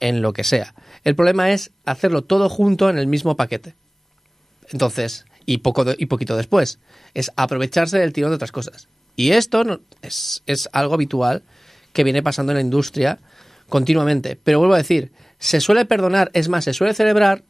en lo que sea. El problema es hacerlo todo junto en el mismo paquete. Entonces, y, poco de- y poquito después, es aprovecharse del tirón de otras cosas. Y esto es, es algo habitual que viene pasando en la industria continuamente. Pero vuelvo a decir, se suele perdonar, es más, se suele celebrar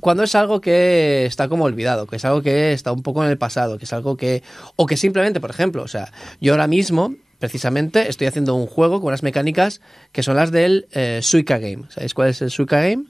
cuando es algo que está como olvidado, que es algo que está un poco en el pasado, que es algo que... O que simplemente, por ejemplo, o sea, yo ahora mismo, precisamente, estoy haciendo un juego con unas mecánicas que son las del eh, Suica Game. ¿Sabéis cuál es el Suica Game?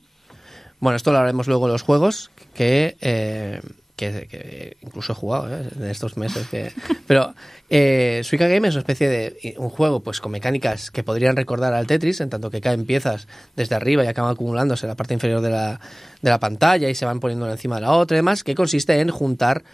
Bueno, esto lo haremos luego en los juegos que, eh, que, que incluso he jugado ¿eh? en estos meses. Que, pero eh, Suica Game es una especie de un juego pues con mecánicas que podrían recordar al Tetris, en tanto que caen piezas desde arriba y acaban acumulándose en la parte inferior de la, de la pantalla y se van poniendo encima de la otra y demás, que consiste en juntar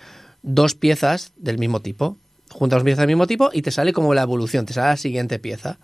dos piezas del mismo tipo. Juntas dos piezas del mismo tipo y te sale como la evolución, te sale la siguiente pieza.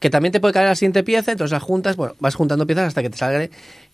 Que también te puede caer la siguiente pieza, entonces las juntas, bueno, vas juntando piezas hasta que te salga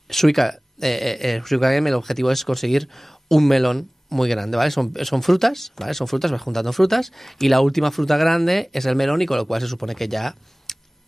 Suica, eh, eh, Game, el objetivo es conseguir un melón muy grande, ¿vale? Son, son frutas, ¿vale? Son frutas, vas juntando frutas y la última fruta grande es el melón y con lo cual se supone que ya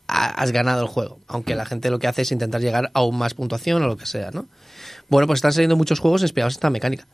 ha- has ganado el juego, aunque la gente lo que hace es intentar llegar a aún más puntuación o lo que sea, ¿no? Bueno, pues están saliendo muchos juegos inspirados en esta mecánica.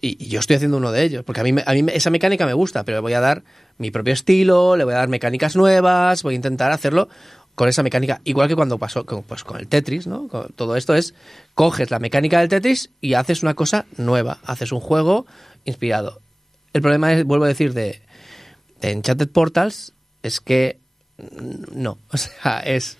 Y, y yo estoy haciendo uno de ellos, porque a mí, a mí esa mecánica me gusta, pero le voy a dar mi propio estilo, le voy a dar mecánicas nuevas, voy a intentar hacerlo con esa mecánica, igual que cuando pasó con, pues, con el Tetris, ¿no? Con- todo esto es, coges la mecánica del Tetris y haces una cosa nueva, haces un juego inspirado. El problema es, vuelvo a decir, de, de Enchanted Portals, es que no, o sea, es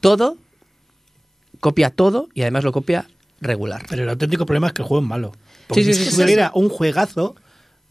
todo, copia todo y además lo copia regular. Pero el auténtico problema es que el juego es malo. Porque Sí, sí, si sí, sí, tuviera un juegazo,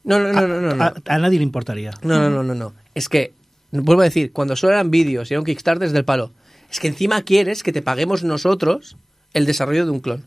No, no, no, no, no. no. a, a nadie le importaría. No, no, no, no, no. Es que, vuelvo a decir, cuando solo eran vídeos y era un Kickstarter desde el palo, es que encima quieres que te paguemos nosotros el desarrollo de un clon.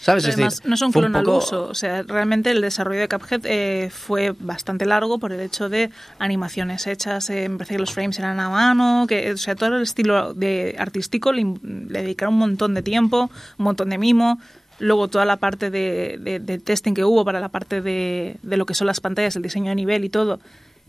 ¿Sabes? Pero además, decir, no es un clon al poco- uso. O sea, realmente el desarrollo de Cuphead eh, fue bastante largo por el hecho de animaciones hechas. eh, me parece que los frames eran a mano. que O sea, todo el estilo de artístico le, dedicaron un montón de tiempo, un montón de mimo. Luego toda la parte de, de- de testing que hubo para la parte de, de lo que son las pantallas, el diseño de nivel y todo.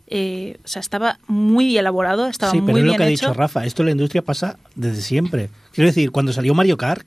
Eh, o sea, estaba muy elaborado, estaba sí, muy pero es lo bien que ha hecho. dicho Rafa. Esto en la industria pasa desde siempre. Quiero decir, cuando salió Mario Kart,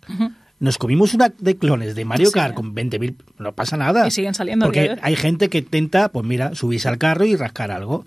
nos comimos una de clones de Mario Sí. Kart con 20.000. No pasa nada. Y siguen saliendo Porque hay gente que intenta, pues mira, subirse al carro y rascar algo.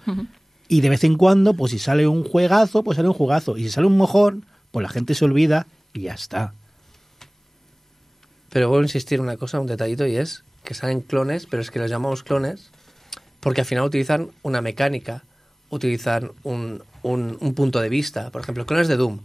Y de vez en cuando, pues si sale un juegazo, pues sale un juegazo. Y si sale un mojón, pues la gente se olvida y ya está. Pero vuelvo a insistir en una cosa, un detallito, y es que salen clones, pero es que los llamamos clones porque al final utilizan una mecánica, utilizan un, un- un punto de vista. Por ejemplo, clones de Doom.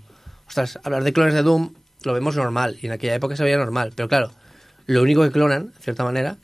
Ostras, hablar de clones de Doom lo vemos normal, y en aquella época se veía normal. Pero claro, lo único que clonan, de cierta manera,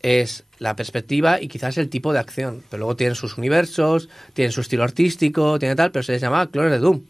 es la perspectiva y quizás el tipo de acción. Pero luego tienen sus universos, tienen su estilo artístico, tiene tal, pero se les llamaba clones de Doom.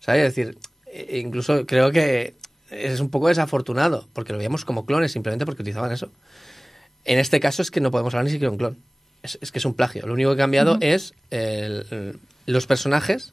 ¿Sabes? Es decir, eh, incluso creo que es un poco desafortunado, porque lo veíamos como clones simplemente porque utilizaban eso. En este caso es que no podemos hablar ni siquiera de un clon. Es, es que es un plagio. Lo único que ha cambiado es el- el- los personajes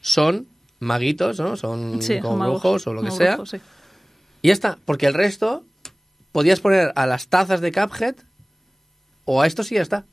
son maguitos, ¿no? Son Sí, como magos, brujos o lo que sea. sí. Y ya está, porque el resto podías poner a las tazas de Cuphead o a estos y ya está.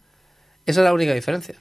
Esa es la única diferencia.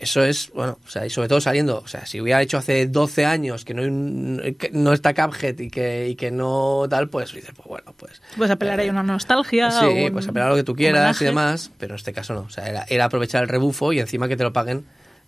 Eso es, bueno, o sea, y sobre todo saliendo, o sea, si hubiera hecho hace 12 años que no, hay un- que no está Cuphead y que, y que no tal, pues dices, pues bueno, pues... Puedes apelar ahí a una nostalgia. Sí, un pues apelar a lo que tú quieras homenaje. y demás, pero en este caso no. O sea, era, era aprovechar el rebufo y encima que te lo paguen,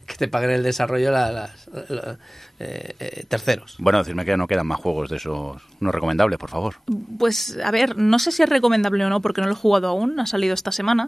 que te paguen el desarrollo la- las la- eh, eh, terceros. Bueno, decirme que no quedan más juegos de esos no recomendables, por favor. Pues a ver, no sé si es recomendable o no porque no lo he jugado aún, ha salido esta semana,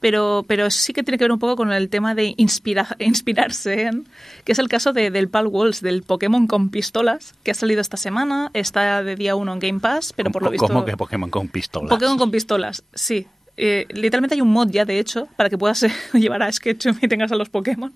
pero, pero sí que tiene que ver un poco con el tema de inspira- inspirarse, en, que es el caso de, del Pal Walls, del Pokémon con pistolas, que ha salido esta semana, está de día 1 en Game Pass, pero por lo visto... ¿Cómo que Pokémon con pistolas? Pokémon con pistolas, sí. Eh, literalmente hay un mod ya, de hecho, para que puedas eh, llevar a Sketchum y tengas a los Pokémon.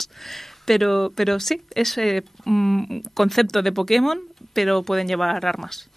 Pero, pero sí, es eh, un concepto de Pokémon, pero pueden llevar armas.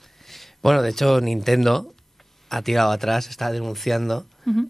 Bueno, de hecho, Nintendo ha tirado atrás, está denunciando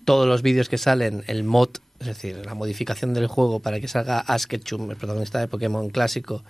todos los vídeos que salen, el mod, es decir, la modificación del juego para que salga Ash Ketchum, el protagonista de Pokémon clásico,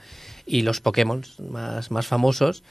y los Pokémon más, más famosos.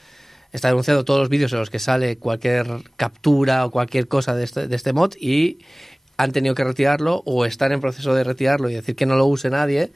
Está denunciando todos los vídeos en los que sale cualquier captura o cualquier cosa de este, de este mod y han tenido que retirarlo o están en proceso de retirarlo y decir que no lo use nadie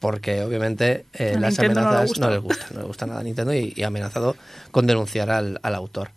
porque obviamente eh, las Nintendo no le amenazas no les gusta, no le gusta nada a Nintendo y, ha amenazado con denunciar al, al autor.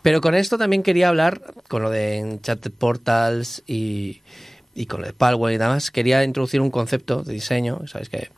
Pero con esto también quería hablar, con lo de Enchanted Portals y, y con lo de Palwell y demás, quería introducir un concepto de diseño, sabes que,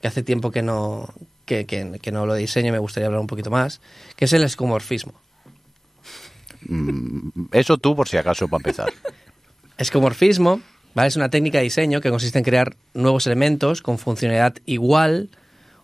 que hace tiempo que no, que, que, que no hablo de diseño y me gustaría hablar un poquito más, que es el escomorfismo. Mm, Eso tú, por si acaso, para empezar. Escomorfismo ¿vale? es una técnica de diseño que consiste en crear nuevos elementos con funcionalidad igual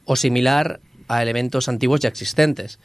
o similar a elementos antiguos ya existentes,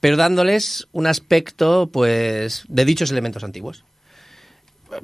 pero dándoles un aspecto pues de dichos elementos antiguos.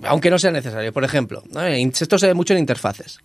Aunque no sea necesario. Por ejemplo, ¿no? esto se ve mucho en interfaces.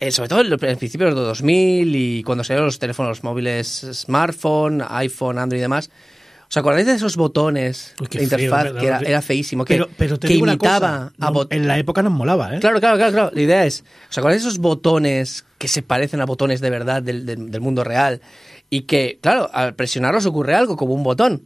Eh, Sobre todo en los principios de 2000 y cuando salieron los teléfonos móviles smartphone, iPhone, Android y demás. ¿Os acordáis de esos botones Uy, de interfaz que era, era feísimo? Que, pero, pero te que digo una imitaba cosa, a no, En la época nos molaba, ¿eh? Claro, claro, claro, claro. La idea es, ¿os acordáis de esos botones que se parecen a botones de verdad del, del- del mundo real? Y que, claro, al presionarlos ocurre algo como un botón.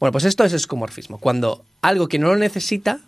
Bueno, pues esto es escomorfismo. Cuando algo que no lo necesita,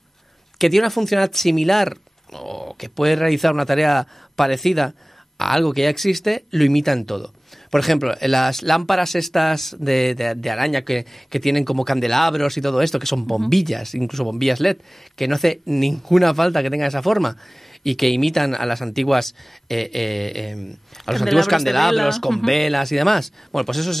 que tiene una funcionalidad similar o que puede realizar una tarea parecida a algo que ya existe, lo imita en todo. Por ejemplo, las lámparas estas de, de- de araña que, que tienen como candelabros y todo esto, que son bombillas, incluso bombillas LED, que no hace ninguna falta que tengan esa forma y que imitan a las antiguas eh, eh, eh, a los antiguos Candelabros de candelabros vela. con velas y demás. Bueno, pues eso es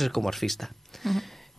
escomorfista.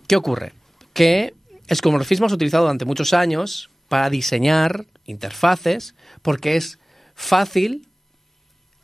¿Qué ocurre? Que escomorfismo es utilizado durante muchos años para diseñar interfaces porque es fácil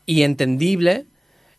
y entendible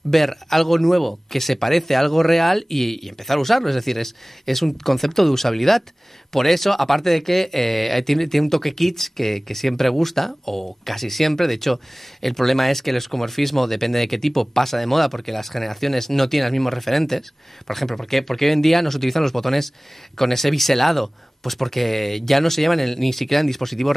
ver algo nuevo que se parece a algo real y, empezar a usarlo. Es decir, es, es un concepto de usabilidad. Por eso, aparte de que eh, tiene, tiene un toque kitsch que, que siempre gusta, o casi siempre, de hecho, el problema es que el escomorfismo, depende de qué tipo, pasa de moda porque las generaciones no tienen los mismos referentes. Por ejemplo, ¿por qué, por qué hoy en día no se utilizan los botones con ese biselado? Pues porque ya no se llevan en- ni siquiera en dispositivos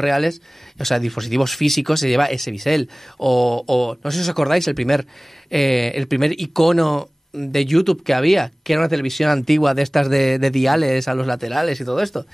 reales, o sea, dispositivos físicos se lleva ese bisel. O, o no sé si os acordáis, el primer, eh, el primer icono de YouTube que había, que era una televisión antigua de estas de, de diales a los laterales y todo esto.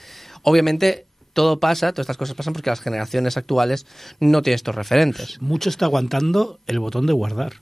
Obviamente todo pasa, todas estas cosas pasan porque las generaciones actuales no tienen estos referentes. Mucho está aguantando el botón de guardar.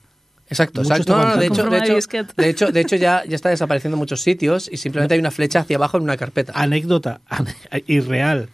Exacto, Mucho exacto. está No, no, de hecho, de hecho, Disquete. de hecho, de hecho ya, ya está desapareciendo en muchos sitios y simplemente hay una flecha hacia abajo en una carpeta. Anécdota irreal.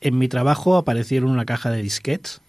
En mi trabajo aparecieron una caja de disquets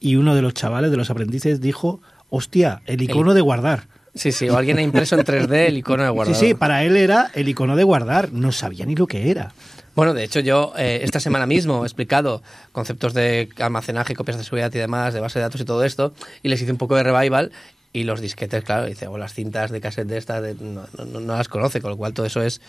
y uno de los chavales, de los aprendices, dijo, hostia, el icono de guardar. Sí, sí, o alguien ha impreso en 3D el icono de guardador. Sí, sí, para él era el icono de guardar. No sabía ni lo que era. Bueno, de hecho yo eh, esta semana mismo he explicado conceptos de almacenaje, copias de seguridad y demás, de base de datos y todo esto, y les hice un poco de revival y los disquetes, claro, dice, o las cintas de cassette de estas de- no, no- las conoce, con lo cual todo eso es,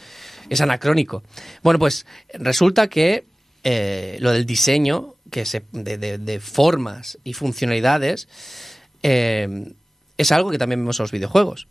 es anacrónico. Bueno, pues resulta que eh, lo del diseño que se, de, de- de formas y funcionalidades eh, es algo que también vemos en los videojuegos.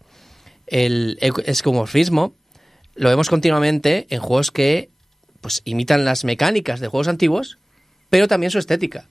El escomorfismo lo vemos continuamente en juegos que pues imitan las mecánicas de juegos antiguos, pero también su estética.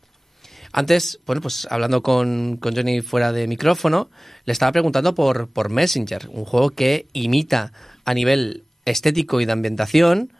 Antes, bueno, pues hablando con, con Johnny fuera de micrófono, le estaba preguntando por, por Messenger, un juego que imita a nivel estético y de ambientación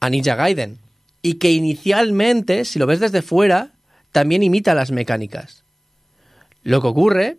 a Ninja Gaiden. Y que inicialmente, si lo ves desde fuera, también imita las mecánicas. Lo que ocurre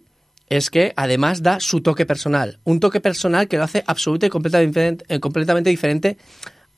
es que además da su toque personal. Un toque personal que lo hace absolutamente y completamente, eh, completamente diferente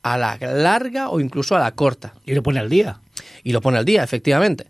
a la larga o incluso a la corta. Y lo pone al día. Y lo pone al día, efectivamente.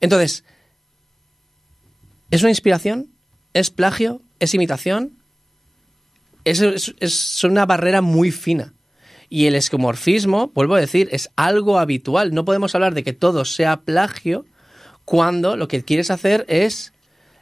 Entonces, ¿es una inspiración? ¿Es plagio? ¿Es imitación? Es, es- es una barrera muy fina. Y el escomorfismo, vuelvo a decir, es algo habitual. No podemos hablar de que todo sea plagio cuando lo que quieres hacer es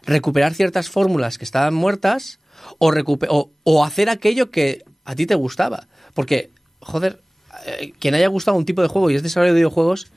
recuperar ciertas fórmulas que estaban muertas o, o hacer aquello que a ti te gustaba. Porque, joder, eh, quien haya gustado un tipo de juego y es desarrollo de videojuegos,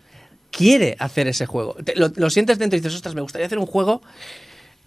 quiere hacer ese juego. Lo sientes dentro y dices, ostras, me gustaría hacer un juego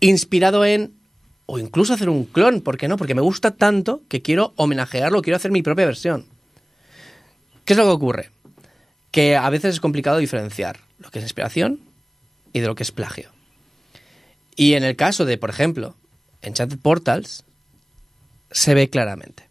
inspirado en. O incluso hacer un clon, ¿por qué no? Porque me gusta tanto que quiero homenajearlo, quiero hacer mi propia versión. ¿Qué es lo que ocurre? Que a veces es complicado diferenciar lo que es inspiración y de lo que es plagio. Y en el caso de, por ejemplo, Enchanted Portals, se ve claramente.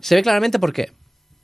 Se ve claramente por qué.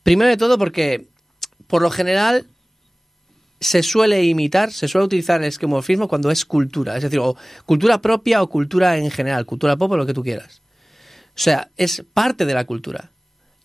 Primero de todo porque, por lo general, se suele imitar, se suele utilizar el esquemorfismo cuando es cultura. Es decir, o cultura propia o cultura en general, cultura pop o lo que tú quieras. O sea, es parte de la cultura.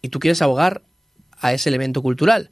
Y tú quieres abogar a ese elemento cultural.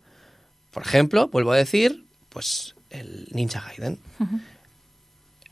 Por ejemplo, vuelvo a decir, pues el Ninja Gaiden.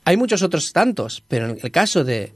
Hay muchos otros tantos, pero en el caso de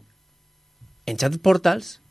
Enchanted Portals,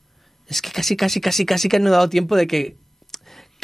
es que casi, casi, casi, casi que no ha dado tiempo de que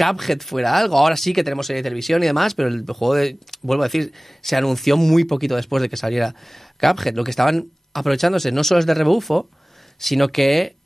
Cuphead fuera algo. Ahora sí que tenemos serie de televisión y demás, pero el juego, de, vuelvo a decir, se anunció muy poquito después de que saliera Cuphead. Lo que estaban aprovechándose no solo es de rebufo, sino que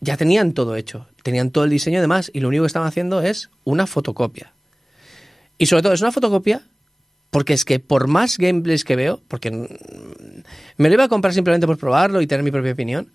ya tenían todo hecho. Tenían todo el diseño y demás, y lo único que estaban haciendo es una fotocopia. Y sobre todo es una fotocopia porque es que por más gameplays que veo, porque me lo iba a comprar simplemente por probarlo y tener mi propia opinión,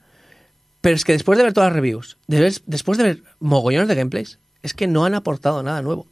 pero es que después de ver todas las reviews, después de ver mogollones de gameplays, es que no han aportado nada nuevo.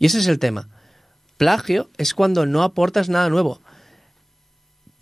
Y ese es el tema. Plagio es cuando no aportas nada nuevo.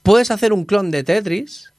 Puedes hacer un clon de Tetris,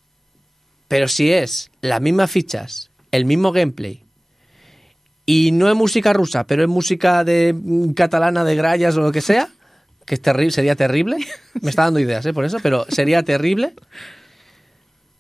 pero si es las mismas fichas, el mismo gameplay, y no es música rusa, pero es música de mm, catalana, de grallas o lo que sea, que es terrible, sería terrible. Me está dando ideas, ¿eh? Por eso, pero sería terrible.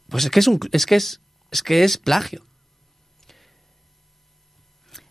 Pues es que es un, es que es, es que es plagio.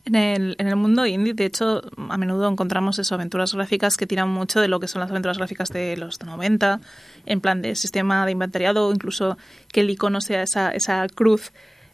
En el, en el mundo indie, de hecho, a menudo encontramos eso, aventuras gráficas que tiran mucho de lo que son las aventuras gráficas de los 90, en plan de sistema de inventariado, incluso que el icono sea esa, esa cruz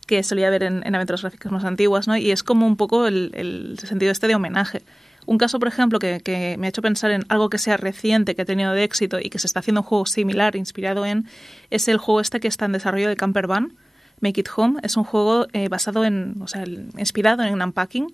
que solía haber en, en aventuras gráficas más antiguas, ¿no? Y es como un poco el, el sentido este de homenaje. Un caso, por ejemplo, que, que me ha hecho pensar en algo que sea reciente, que ha tenido de éxito y que se está haciendo un juego similar, inspirado en, es el juego este que está en desarrollo de Camper Van, Make It Home. Es un juego eh, basado en, o sea, inspirado en un unpacking,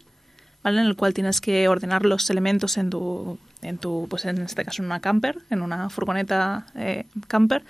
¿vale? En el cual tienes que ordenar los elementos en tu, en tu, pues en este caso en una camper, en una furgoneta eh, camper.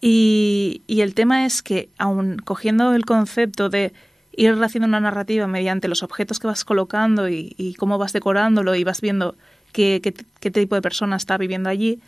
Y, y el tema es que, aun cogiendo el concepto de ir haciendo una narrativa mediante los objetos que vas colocando y, y cómo vas decorándolo y vas viendo qué, qué, qué tipo de persona está viviendo allí,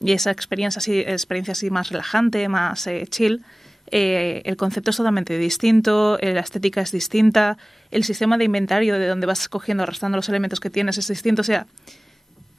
y esa experiencia así, experiencia así más relajante, más eh, chill, eh, el concepto es totalmente distinto, eh, la estética es distinta, el sistema de inventario de donde vas cogiendo, arrastrando los elementos que tienes es distinto. O sea,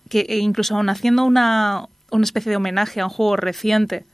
que e incluso aún haciendo una, una especie de homenaje a un juego reciente,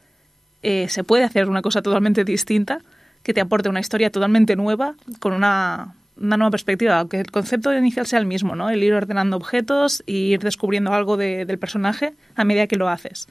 eh, se puede hacer una cosa totalmente distinta que te aporte una historia totalmente nueva con una, una nueva perspectiva, aunque el concepto inicial sea el mismo, ¿no? El ir ordenando objetos y ir descubriendo algo de- del personaje a medida que lo haces.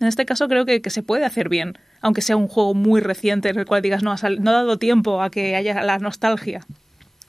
En este caso creo que, se puede hacer bien, aunque sea un juego muy reciente en el cual digas no no ha dado tiempo a que haya la nostalgia.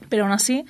Pero aún así,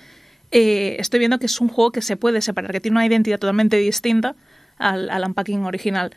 eh, estoy viendo que es un juego que se puede separar, que tiene una identidad totalmente distinta al, al unpacking original.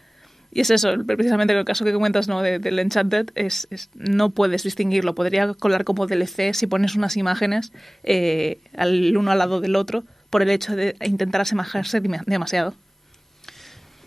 Y es eso, precisamente el caso que comentas ¿no? de- del Enchanted, es, no puedes distinguirlo. Podría colar como DLC si pones unas imágenes eh, al uno al lado del otro por el hecho de intentar asemejarse dema- demasiado.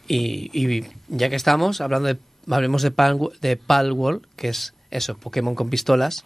Y, y ya que estamos hablando de, hablemos de, Pal, de que es eso, Pokémon con pistolas.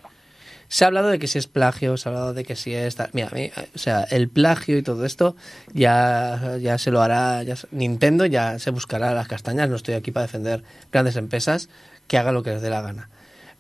Se ha hablado de que si es plagio, se ha hablado de que si es... Mira, a o sea, el plagio y todo esto ya, ya se lo hará ya, Nintendo, ya se buscará las castañas. No estoy aquí para defender grandes empresas que hagan lo que les dé la gana.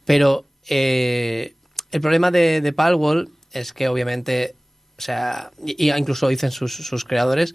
Pero eh, el problema de, de es que obviamente, o sea, y incluso dicen sus, sus creadores,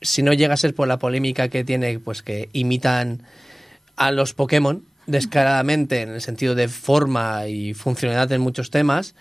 si no llega a ser por la polémica que tiene, pues que imitan a los Pokémon descaradamente en el sentido de forma y funcionalidad en muchos temas,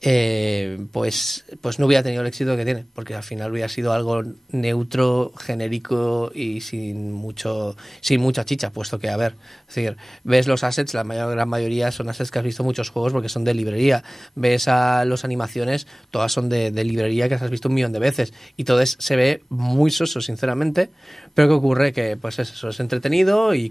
eh, pues, pues no hubiera tenido el éxito que tiene, porque al final hubiera sido algo neutro, genérico y sin mucho, sin mucha chicha, puesto que, a ver, es decir, ves los assets, la mayor, gran mayoría son assets que has visto en muchos juegos porque son de librería. Ves a las animaciones, todas son de, de librería que has visto un millón de veces. Y todo es, se ve muy soso, sinceramente. Pero que ocurre que, pues es eso, es entretenido y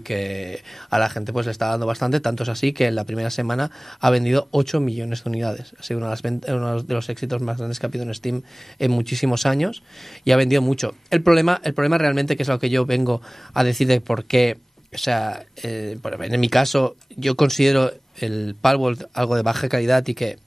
que a la gente pues le está dando bastante. Tanto es así que en la primera semana ha vendido 8 millones de unidades. Ha sido una de las uno de los éxitos más grandes que ha habido en Steam en muchísimos años y ha vendido mucho. El problema, el problema realmente, que es lo que yo vengo a decir de por qué, o sea, eh, en mi caso, yo considero el Palworld algo de baja calidad y que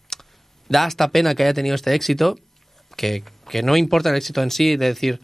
da hasta pena que haya tenido este éxito, que, que no importa el éxito en sí, de decir,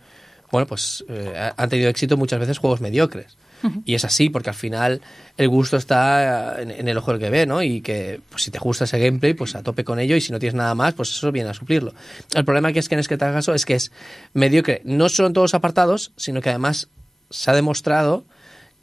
bueno, pues eh, ha- han tenido éxito muchas veces juegos mediocres. Y es así, porque al final el gusto está en, en el ojo del que ve, ¿no? Y que pues, si te gusta ese gameplay, pues a tope con ello, y si no tienes nada más, pues eso viene a suplirlo. El problema que es que en este caso es que es mediocre, no solo en todos los apartados, sino que además se ha demostrado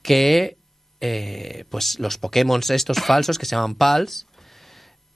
que eh, pues los Pokémon estos falsos que se llaman PALs,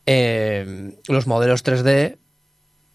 eh, los modelos 3D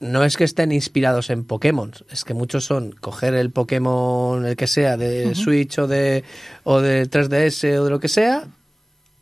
no es que estén inspirados en Pokémon, es que muchos son coger el Pokémon, el que sea, de Switch o de, o de 3DS o de lo que sea,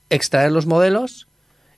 extraer los modelos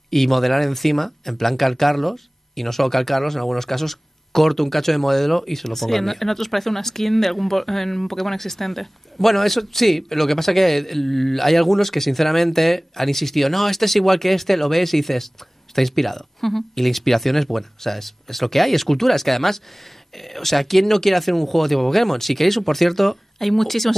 y modelar encima, en plan calcarlos, y no solo calcarlos, en algunos casos corto un cacho de modelo y se lo Sí, pongo al en, otros parece una skin de algún po- en un Pokémon existente. Bueno, eso sí, lo que pasa que el- hay algunos que sinceramente han insistido, no, este es igual que este, lo ves y dices, está inspirado. Y la inspiración es buena, o sea, es, es lo que hay, es cultura, es que además, eh, o sea, ¿quién no quiere hacer un juego tipo Pokémon? Si queréis, por cierto... Hay muchísimos,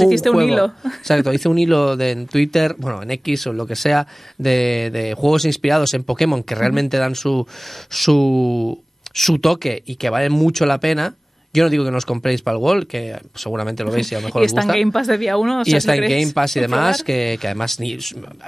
hiciste un hilo. Exacto, hice un hilo de, en Twitter, bueno, en X o lo que sea, de, de juegos inspirados en Pokémon que realmente dan su, su, su toque y que valen mucho la pena. Yo no digo que no os compréis para el Wall, que seguramente lo veis y a lo mejor Y os está en gusta. Game Pass de día uno. o Y está en Game Pass y demás, que, que además ni,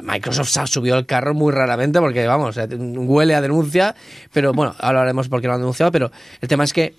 Microsoft se ha subido al carro muy raramente porque, vamos, eh, huele a denuncia, pero bueno, ahora hablaremos por qué lo han denunciado, pero el tema es que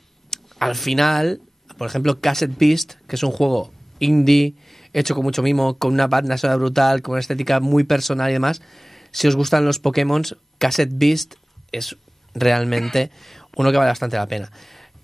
al final, por ejemplo, Cassette Beast, que es un juego indie, hecho con mucho mimo, con una banda sonora brutal, con una estética muy personal y demás, si os gustan los Pokémon, Cassette Beast es realmente uno que vale bastante la pena.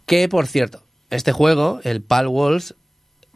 Que, por cierto, este juego, el Pal Walls,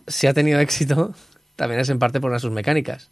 si ha tenido éxito, también es en parte por una de sus mecánicas.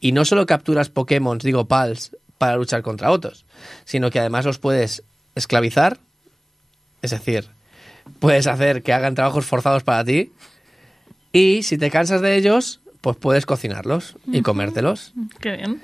Y no solo capturas Pokémon, digo Pals, para luchar contra otros, sino que además los puedes esclavizar, es decir, puedes hacer que hagan trabajos forzados para ti, y si te cansas de ellos, pues puedes cocinarlos y comértelos. Qué bien.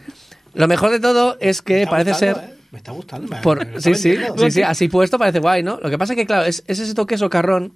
Lo mejor de todo es que parece gustando, ser... ¿eh? Me está gustando. me- Por, me lo está sí, sí, sí, así puesto parece guay, ¿no? Lo que pasa es que, claro, es, es ese toque socarrón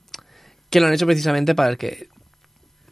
que lo han hecho precisamente para el que.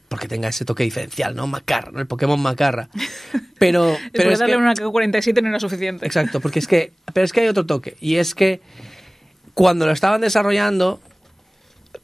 Porque tenga ese toque diferencial, ¿no? Macarra, ¿no? El Pokémon Macarra. Pero. Pero es darle que- una K47 no era suficiente. Exacto, porque es que. Pero es que hay otro toque. Y es que cuando lo estaban desarrollando,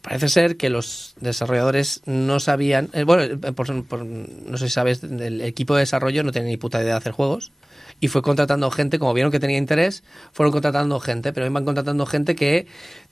parece ser que los desarrolladores no sabían. eh, bueno, eh, por- por- no sé si sabes, el equipo de desarrollo no tenía ni puta idea de hacer juegos. Y fue contratando gente, como vieron que tenía interés, fueron contratando gente, pero iban contratando gente que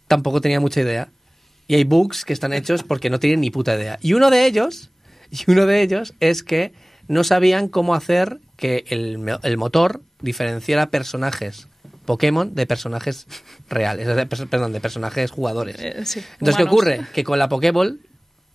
tampoco tenía mucha idea. Y hay bugs que están hechos porque no tienen ni puta idea. Y uno de ellos, y uno de ellos es que no sabían cómo hacer que el, el motor diferenciara personajes Pokémon de personajes reales, de perdón, de personajes jugadores. Eh, sí, Entonces, ¿qué ocurre? Que con la Pokéball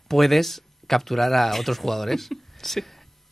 puedes capturar a otros jugadores Sí.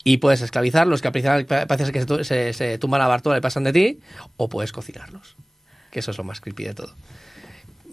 y puedes esclavizarlos, que parece que se, se, se tumban la bartola y pasan de ti, o puedes cocinarlos, que eso es lo más creepy de todo.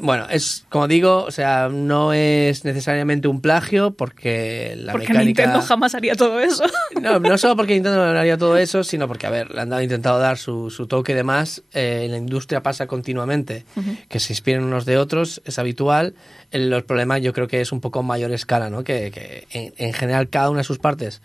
Bueno, es como digo, o sea, no es necesariamente un plagio porque la Porque mecánica... Nintendo jamás haría todo eso. No, no solo porque Nintendo no haría todo eso, sino porque, a ver, le han dado, intentado dar su, su toque de más. Eh, en la industria pasa continuamente que se inspiren unos de otros, es habitual. Los problemas yo creo que es un poco mayor escala, ¿no? Que, que en, en general cada una de sus partes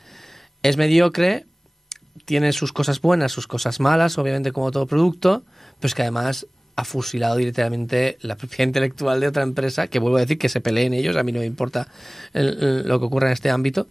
es mediocre, tiene sus cosas buenas, sus cosas malas, obviamente como todo producto, pero es que además ha fusilado directamente la propiedad intelectual de otra empresa, que vuelvo a decir que se peleen ellos, a mí no me importa el- el- lo que ocurra en este ámbito,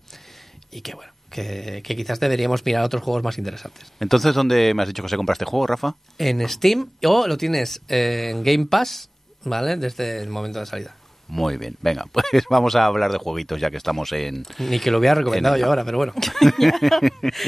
y que bueno, que, que quizás deberíamos mirar otros juegos más interesantes. Entonces, ¿dónde me has dicho que se compra este juego, Rafa? En Steam o lo tienes eh, en Game Pass, ¿vale? Desde el momento de salida. Muy bien, venga, pues vamos a hablar de jueguitos ya que estamos en... Ni que lo hubiera recomendado En- yo ahora, pero bueno.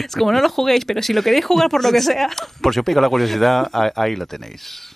Es como no lo juguéis, pero si lo queréis jugar por lo que sea. Por si os pica la curiosidad, ahí lo tenéis.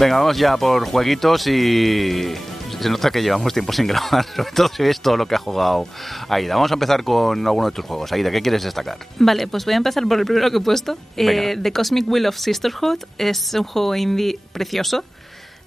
Venga, vamos ya por jueguitos y se nota que llevamos tiempo sin grabar, sobre todo si ves todo lo que ha jugado Aida. Vamos a empezar con alguno de tus juegos. Aida, ¿qué quieres destacar? Vale, pues voy a empezar por el primero que he puesto. Eh. The Cosmic Wheel of Sisterhood es un juego indie precioso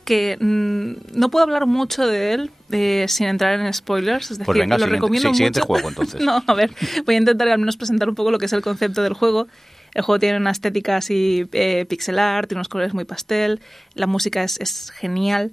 que mm, no puedo hablar mucho de él eh, sin entrar en spoilers, es decir, Pues venga, lo siguiente- recomiendo sí, siguiente mucho. juego, entonces. no, a ver, voy a intentar al menos presentar un poco lo que es el concepto del juego. El juego tiene una estética así eh, pixel art, tiene unos colores muy pastel, la música es, genial.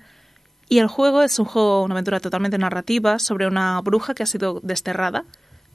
Y el juego es un juego, una aventura totalmente narrativa sobre una bruja que ha sido desterrada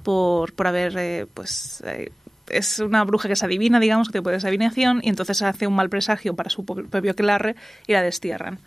por, por haber, eh, pues, eh, es una bruja que se adivina, digamos, que tiene poderes de adivinación, y entonces hace un mal presagio para su propio aquelarre y la destierran.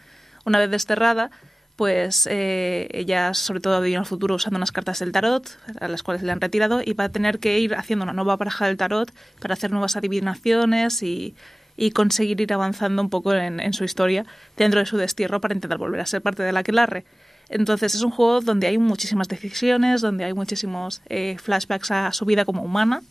Una vez desterrada, pues eh, ella sobre todo adivina el futuro usando unas cartas del tarot, a las cuales le han retirado, y va a tener que ir haciendo una nueva baraja del tarot para hacer nuevas adivinaciones y, y conseguir ir avanzando un poco en, en su historia dentro de su destierro para intentar volver a ser parte del aquelarre. Entonces es un juego donde hay muchísimas decisiones, donde hay muchísimos eh, flashbacks a su vida como humana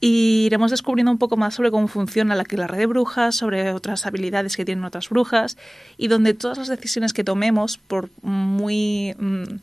y iremos descubriendo un poco más sobre cómo funciona la aquelarre de brujas, sobre otras habilidades que tienen otras brujas y donde todas las decisiones que tomemos, por muy mm,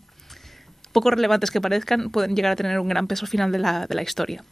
poco relevantes que parezcan, pueden llegar a tener un gran peso final de la, de la historia.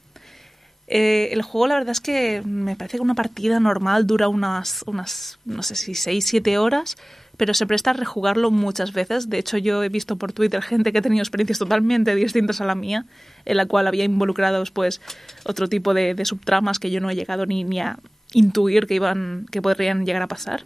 Eh, el juego, la verdad es que me parece que una partida normal dura unas, unas no sé si 6, 7 horas, pero se presta a rejugarlo muchas veces. De hecho, yo he visto por Twitter gente que ha tenido experiencias totalmente distintas a la mía, en la cual había involucrados pues otro tipo de, subtramas que yo no he llegado ni, ni a intuir que iban, que podrían llegar a pasar.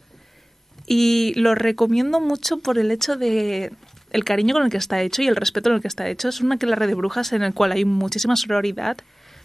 Y lo recomiendo mucho por el hecho de el cariño con el que está hecho y el respeto con el que está hecho. Es una aquelarre de brujas en el cual hay muchísima sororidad,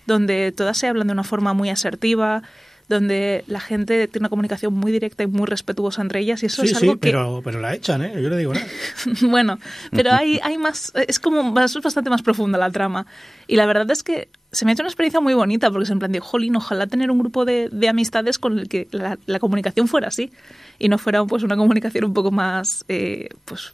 donde todas se hablan de una forma muy asertiva, donde la gente tiene una comunicación muy directa y muy respetuosa entre ellas y eso Sí, es algo sí, que pero, pero la echan, ¿eh? Yo no digo nada. bueno, pero hay, hay más, es como es bastante más profunda la trama. Y la verdad es que se me ha hecho una experiencia muy bonita, porque es en plan de, jolín, ojalá tener un grupo de, de amistades con el que la, la comunicación fuera así y no fuera pues una comunicación un poco más, eh, pues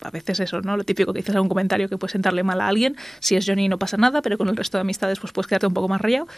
a veces eso, ¿no? Lo típico que dices a un comentario que puede sentarle mal a alguien, si es Johnny no pasa nada, pero con el resto de amistades pues puedes quedarte un poco más rayado.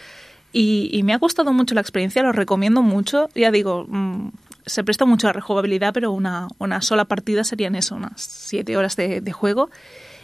Y, y me ha gustado mucho la experiencia, lo recomiendo mucho. Ya digo, mm, se presta mucho a rejugabilidad, pero una, una sola partida serían eso, unas siete horas de, de juego.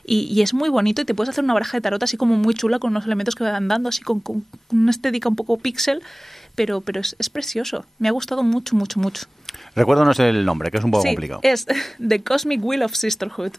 Y, y es muy bonito y te puedes hacer una baraja de tarot así como muy chula con unos elementos que van dando, así con, con una estética un poco pixel, pero, pero es, es precioso. Me ha gustado mucho, mucho, mucho. Recuérdanos el nombre, que es un poco Sí, complicado. es The Cosmic Wheel of Sisterhood.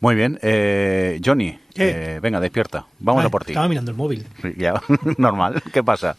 Muy bien. Eh, Johnny, ¿Qué? eh, venga, despierta. Vamos Ay, a por ti. Estaba mirando el móvil. Ya, normal. ¿Qué pasa?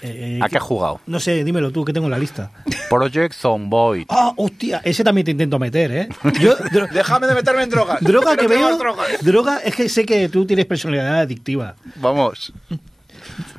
Eh, ¿A qué has jugado? No sé, dímelo tú, que tengo en la lista. Project Zomboid. ¡Ah, hostia! Ese también te intento meter, ¿eh? Yo, dro- Déjame de meterme en drogas. droga que veo... drogas. Droga, es que sé que tú tienes personalidad adictiva. Vamos.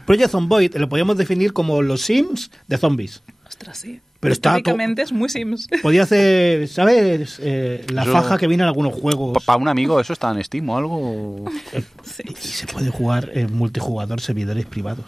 Project Zomboid lo podríamos definir como los Sims de zombies. Ostras, sí. Pero está es muy Sims. Podía hacer, ¿sabes? Eh, la Eso- faja que viene en algunos juegos. Para un amigo, ¿eso está en Steam o algo? Sí. Y se puede jugar en multijugador servidores privados.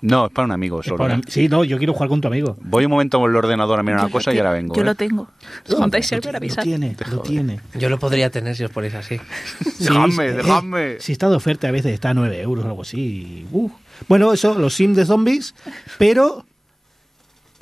No, es para un amigo solo. para- ¿eh? Sí, no, yo quiero jugar con tu amigo. Voy un momento con el ordenador a mirar una Yo cosa lo y ahora vengo. Yo ¿eh? lo tengo. Si juntáis Lo, server, lo avisad. tiene, lo tiene. Yo lo podría tener si os ponéis así. Dejadme, Sí, dejadme. eh, si está de oferta a veces está a 9 euros o algo así. Uh. Bueno, eso, los sims de zombies, pero...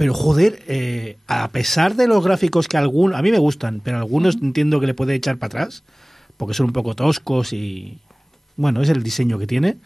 Pero joder, eh, a pesar de los gráficos que algunos... A mí me gustan, pero algunos entiendo que le puede echar para atrás, porque son un poco toscos y... Bueno, es el diseño que tiene.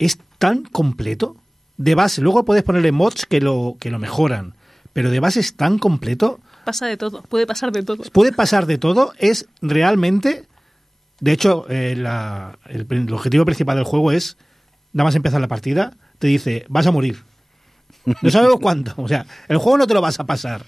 Es tan completo. De base, luego puedes ponerle mods que lo, que lo mejoran, pero de base es tan completo Pasa de todo. Puede pasar de todo. puede pasar de todo, es realmente... De hecho, eh, la- el, el objetivo principal del juego es, nada más empezar la partida, te dice, vas a morir. No sabemos cuándo. O sea, el juego no te lo vas a pasar.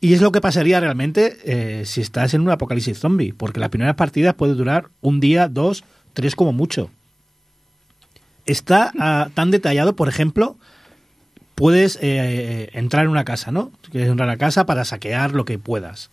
Y es lo que pasaría realmente eh, si estás en un apocalipsis zombie, porque las primeras partidas puede durar un día, dos, tres como mucho. Está ah, tan detallado, por ejemplo, puedes eh, entrar en una casa, ¿no? Quieres entrar a la casa para saquear lo que puedas.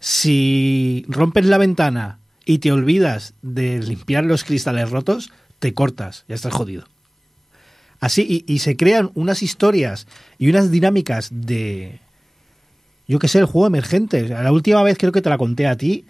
Si rompes la ventana y te olvidas de limpiar los cristales rotos, te cortas, ya estás jodido. Así, y, y se crean unas historias y unas dinámicas de, yo qué sé, el juego emergente. La última vez creo que te la conté a ti,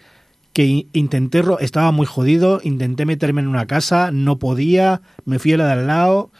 que in- intenté, estaba muy jodido, intenté meterme en una casa, no podía, me fui a la de al lado,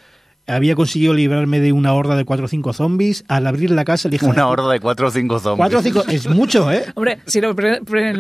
había conseguido librarme de una horda de cuatro o cinco zombies, al abrir la casa le dije... Una horda de cuatro o cinco zombies. Cuatro o cinco, es mucho, ¿eh? Hombre, si lo,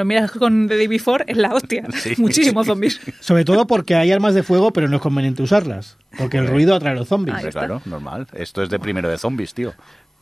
miras con The Day Before, es la hostia. Sí. Muchísimos zombies. Sobre todo porque hay armas de fuego, pero no es conveniente usarlas, porque el ruido atrae a los zombies. Ahí Hombre, está. claro, normal. Esto es de primero de zombies, tío.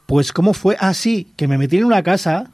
Pues cómo fue así, que me metí en una casa,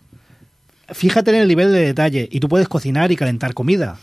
fíjate en el nivel de detalle y tú puedes cocinar y calentar comida.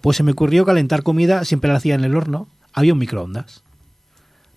Pues se me ocurrió calentar comida, siempre la hacía en el horno, había un microondas.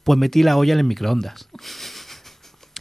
Pues metí la olla en el microondas.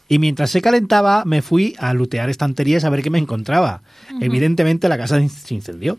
Y mientras se calentaba, me fui a lutear estanterías a ver qué me encontraba. Evidentemente la casa se incendió.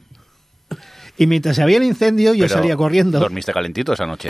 Y mientras había el incendio, yo Pero, salía corriendo. ¿Dormiste calentito esa noche?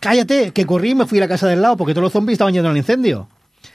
Cállate, que corrí y me fui a la casa del lado porque todos los zombies estaban yendo al incendio.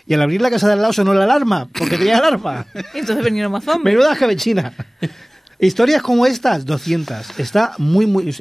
Y al abrir la casa del lado sonó la alarma, porque tenía alarma. Entonces vinieron más zombies. Menuda jabechina. Historias como estas, 200. Está muy, muy.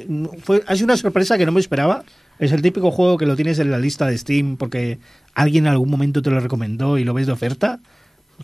Fue, ha sido una sorpresa que no me esperaba. Es el típico juego que lo tienes en la lista de Steam porque alguien en algún momento te lo recomendó y lo ves de oferta.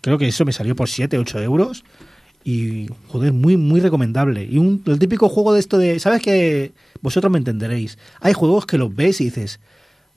Creo que eso me salió por 7, 8 euros. Y, joder, muy, muy recomendable. Y un, el típico juego de esto de. ¿Sabes que Vosotros me entenderéis. Hay juegos que los ves y dices,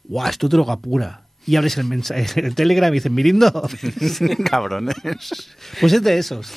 ¡guau, esto es droga pura! Y abres el, mensaje, el Telegram y dices, Mirindo. Cabrones. Pues es de esos.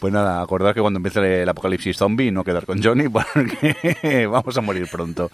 Pues nada, acordar que cuando empiece el apocalipsis zombie no quedar con Johnny porque vamos a morir pronto.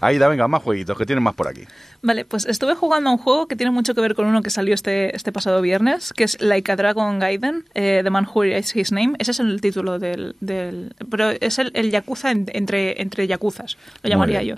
Aida, venga, más jueguitos, que tienen más por aquí. Vale, pues estuve jugando a un juego que tiene mucho que ver con uno que salió este, este pasado viernes, que es Like a Dragon Gaiden, eh, The Man Who Is His Name. Ese es el título del... del pero es el, el Yakuza en- entre, entre Yakuzas, lo llamaría yo.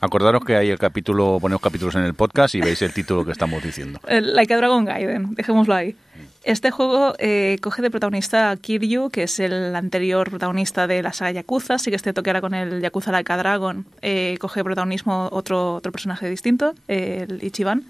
Acordaros que hay el capítulo, ponemos capítulos en el podcast y veis el título que estamos diciendo. Like a Dragon Gaiden, dejémoslo ahí. Este juego eh, coge de protagonista a Kiryu, que es el anterior protagonista de la saga Yakuza. Sí que es cierto que ahora con el Yakuza Like a Dragon eh, coge protagonismo otro, otro personaje distinto, eh, el Ichiban.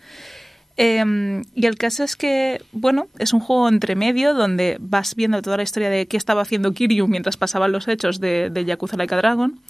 Eh, y el caso es que, bueno, es un juego entre medio donde vas viendo toda la historia de qué estaba haciendo Kiryu mientras pasaban los hechos de, de Yakuza Like a Dragon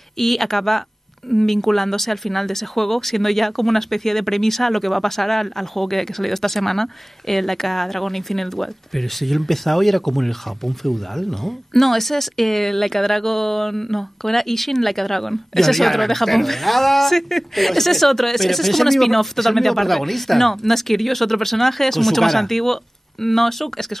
y acaba vinculándose al final de ese juego, siendo ya como una especie de premisa a lo que va a pasar al, al juego que, que ha salido esta semana, el Like a Dragon Infinite World. Pero ese yo lo he empezado y era como en el Japón feudal, ¿no? No, ese es eh, Like a Dragon. No, ¿cómo era? Ishin Like a Dragon. Ese es otro de Japón. nada. Sí. Pero- Ese es otro. Ese, pero- ese pero es como un spin-off totalmente aparte. protagonista. No, no es Kiryu, es otro personaje, es Con mucho más antiguo. No, es es que es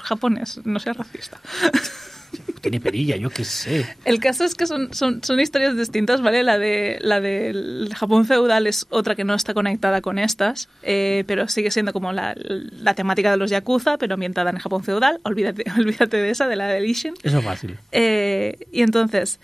japonés, no seas racista. Tiene perilla, yo qué sé. El caso es que son, son, son historias distintas, ¿vale? La de la del Japón feudal es otra que no está conectada con estas, eh, pero sigue siendo como la, la temática de los Yakuza, pero ambientada en el Japón feudal. Olvídate, olvídate de esa, de la de Ishin. Eso es fácil. Eh, y entonces,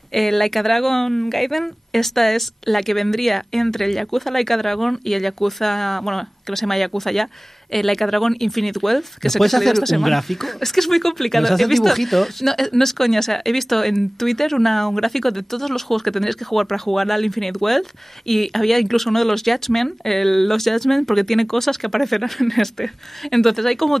eh, Like a Dragon Gaiden, esta es la que vendría entre el Yakuza Like a Dragon y el Yakuza, bueno, que no se llama Yakuza ya, el Like a Dragon Infinite Wealth, que ¿Nos es el que puedes hacer esta un semana. gráfico? Es que es muy complicado. ¿Nos he visto, dibujitos? No, eh, no es coña, o sea, he visto en Twitter una, un gráfico de todos los juegos que tendrías que jugar para jugar al Infinite Wealth y había incluso uno de los Judgment, el, los Judgment, porque tiene cosas que aparecerán en este. Entonces hay como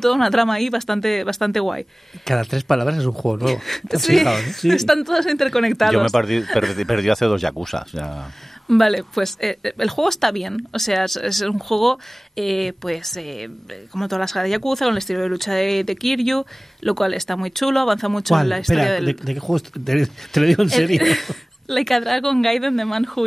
toda una trama ahí bastante, bastante guay. Cada tres palabras es un juego nuevo. ¿Te has Sí, fijado? Sí. están todos interconectados. Yo me perdí, perdí, perdí hace dos Yakuza. o sea, Vale, pues eh, el juego está bien. O sea, es, es un juego, eh, pues, eh, como todas las sagas de Yakuza, con el estilo de lucha de, de Kiryu, lo cual está muy chulo, avanza mucho ¿Cuál? en la historia Espera, del. ¿de, de qué juego? Te, te lo digo en serio. like a Dragon Gaiden, The Man Who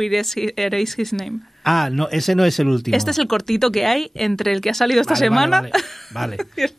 Erased His Name. ah, no, ese no es el último. Este es el cortito que hay entre el que ha salido esta Vale, semana. Vale, vale, vale.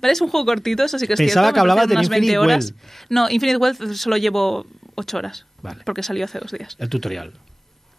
Vale, es un juego cortito, eso sí que es Pensaba cierto. que hablabas del unas 20 Infinite horas. Wealth. No, Infinite Wealth solo llevo 8 horas. Vale. Porque salió hace dos días. El tutorial.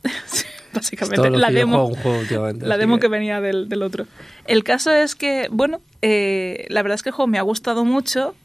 Básicamente, la demo. juego La demo que venía del, del otro. El caso es que, bueno, eh, la verdad es que el juego me ha gustado mucho.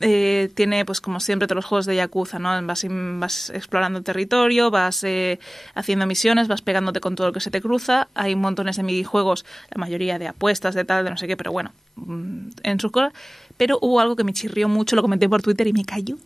Eh, tiene, pues como siempre, todos los juegos de Yakuza, ¿no? Vas, vas explorando territorio, vas eh, haciendo misiones, vas pegándote con todo lo que se te cruza. Hay montones de minijuegos, la mayoría de apuestas, de tal, de no sé qué, pero bueno, mm, en sus cosas. Pero hubo algo que me chirrió mucho, lo comenté por Twitter y me cayó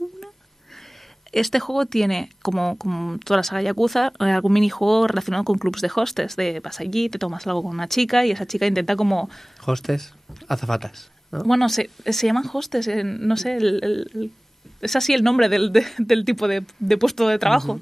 este juego tiene, como, como toda la saga Yakuza, eh, algún minijuego relacionado con clubs de hostes. De vas allí, te tomas algo con una chica y esa chica intenta como... Hostes, azafatas. ¿no? Bueno, se, se llaman hostes, eh, no sé, el- es así el nombre del, de- del tipo de, de puesto de trabajo.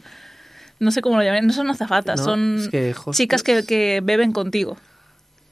No sé cómo lo llaman, no son azafatas, No, son es que hostes- chicas que, que beben contigo.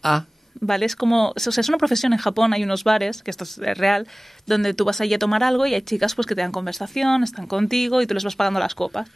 Ah, ¿vale? Es como, o sea, es una profesión en Japón, hay unos bares, que esto es eh, real, donde tú vas allí a tomar algo y hay chicas pues que te dan conversación, están contigo y tú les vas pagando las copas.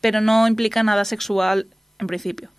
Pero no implica nada sexual en principio.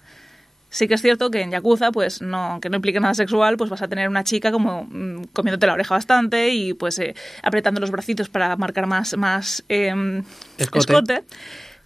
Sí que es cierto que en Yakuza, pues no, que no implica nada sexual, pues vas a tener una chica como mm, comiéndote la oreja bastante y pues eh, apretando los bracitos para marcar más, más em, Escote.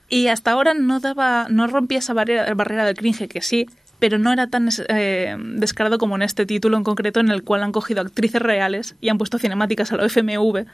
Y hasta ahora no daba, no rompía esa barrera, barrera del cringe, que sí, pero no era tan eh, descarado como en este título en concreto, en el cual han cogido actrices reales y han puesto cinemáticas a lo FMV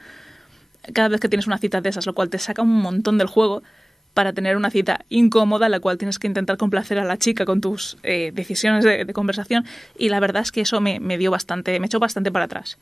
cada vez que tienes una cita de esas, lo cual te saca un montón del juego para tener una cita incómoda la cual tienes que intentar complacer a la chica con tus eh, decisiones de, conversación y la verdad es que eso me, me dio bastante, me echó bastante para atrás.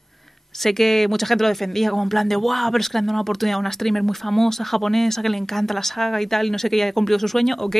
Sé que mucha gente lo defendía como en plan de, wow, pero es que le han dado una oportunidad a una streamer muy famosa, japonesa, que le encanta la saga y tal, y no sé qué, ya cumplido su sueño, ok.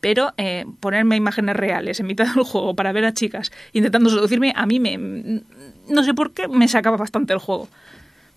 Pero eh, ponerme imágenes reales en mitad del juego para ver a chicas intentando seducirme, a mí me. No sé por qué me sacaba bastante el juego.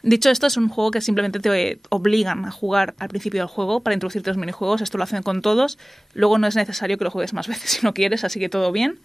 Dicho esto, es un juego que simplemente te obligan a jugar al principio del juego para introducirte los minijuegos. Esto lo hacen con todos. Luego no es necesario que lo juegues más veces si no quieres, así que todo bien.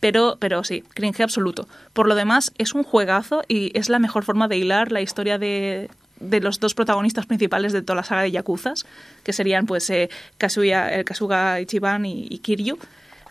Pero, pero sí, cringe absoluto. Por lo demás, es un juegazo y es la mejor forma de hilar la historia de, de los dos protagonistas principales de toda la saga de Yakuzas, que serían pues eh, Kazuya, el Kasuga Ichiban y, y Kiryu.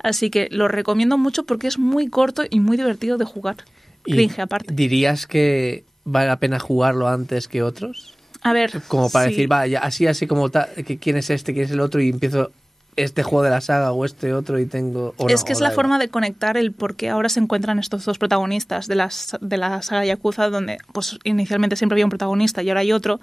Así que lo recomiendo mucho porque es muy corto y muy divertido de jugar. Cringe aparte. ¿Dirías que vale la pena jugarlo antes que otros? A ver. Como para sí. decir, va, ya, así, así como ta- que quién es este, quién es el otro, y empiezo este juego de la saga o este otro y tengo. o es no, que es la forma de conectar el por qué ahora se encuentran estos dos protagonistas de, las, de la saga Yakuza, donde pues inicialmente siempre había un protagonista y ahora hay otro,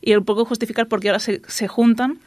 y el poco justificar por qué ahora se, se juntan.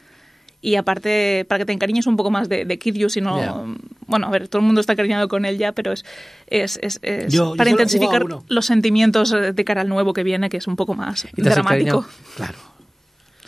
Y aparte, para que te encariñes un poco más de, de Kiryu, si no... Bueno, a ver, todo el mundo está encariñado con él ya, pero es, es, es, es Yo- para intensificar los sentimientos de cara al nuevo que viene, que es un poco más ¿Y te has dramático. Claro.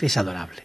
Es adorable.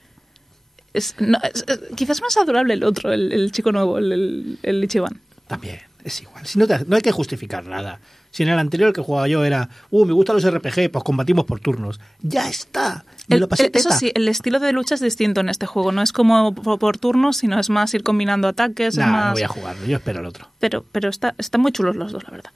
Es, no, es- quizás más adorable el otro, el, el chico nuevo, el, el, el Ichiban. También, es igual. Si no, te- no hay que justificar nada. Si en el anterior que jugaba yo era, uh, me gustan los RPG, pues combatimos por turnos. Ya está. Me El- lo pasé el- eso sí, el estilo de lucha es distinto en este juego. No es como por, por turnos, sino es más ir combinando ataques. Nah, es más... no voy a jugarlo, yo espero el otro. Pero, pero está, están muy chulos los dos, la verdad.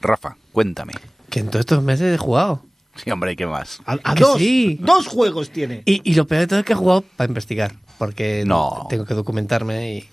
Rafa, cuéntame. Que en todos estos meses he jugado. Sí, hombre, ¿y qué más? A, dos, sí. dos juegos tiene. Y, y lo peor de todo es que he jugado para investigar, porque No. tengo que documentarme y...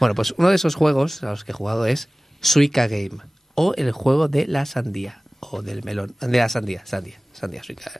Bueno, pues uno de esos juegos a los que he jugado es Suica Game, o el juego de la sandía, o del melón, de la sandía, sandía, sandía Suica.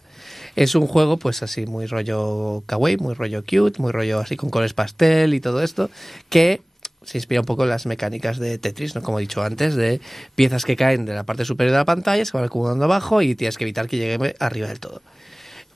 Es un juego pues así muy rollo kawaii, muy rollo cute, muy rollo así con colores pastel y todo esto, que se inspira un poco en las mecánicas de Tetris, ¿no? Como he dicho antes, de piezas que caen de la parte superior de la pantalla, se van acumulando abajo y tienes que evitar que llegue arriba del todo.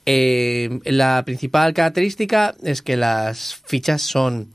Eh, la principal característica es que las fichas son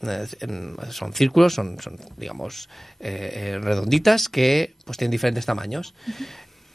eh, son círculos, son, son, digamos eh, eh, redonditas que pues tienen diferentes tamaños.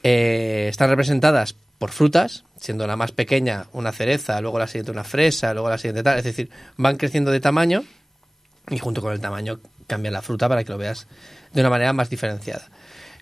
Eh, están representadas por frutas, siendo la más pequeña una cereza, luego la siguiente una fresa, luego la siguiente tal, es decir, van creciendo de tamaño y junto con el tamaño cambia la fruta para que lo veas de una manera más diferenciada.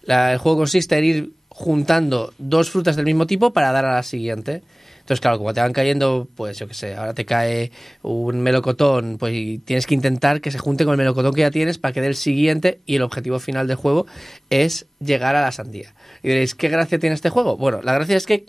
El juego consiste en ir juntando dos frutas del mismo tipo para dar a la siguiente. Entonces, claro, como te van cayendo, pues yo qué sé, ahora te cae un melocotón, pues tienes que intentar que se junte con el melocotón que ya tienes para que dé el siguiente y el objetivo final del juego es llegar a la sandía. Y diréis, ¿qué gracia tiene este juego? Bueno, la gracia es que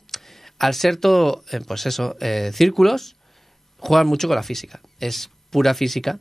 al ser todo, eh, pues eso, eh, círculos, juegan mucho con la física. Es pura física.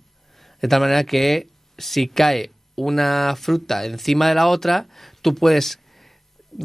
De tal manera que si cae una fruta encima de la otra, tú puedes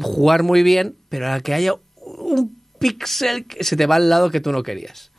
jugar muy bien, pero a la que haya un píxel que se te va al lado que tú no querías.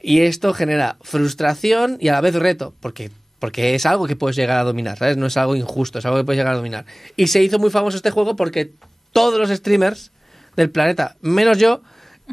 Y esto genera frustración y a la vez reto, porque, porque es algo que puedes llegar a dominar, ¿sabes? No es algo injusto, es algo que puedes llegar a dominar. Y se hizo muy famoso este juego porque todos los streamers del planeta, menos yo,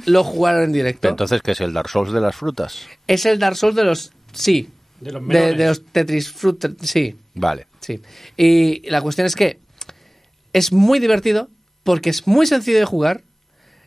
lo jugaron en directo. Entonces, ¿qué es el Dark Souls de las frutas? es el Dark Souls de los... Sí. De los de, los Tetris Fruit... Sí. Vale. Sí. Y la cuestión es que es muy divertido porque es muy sencillo de jugar.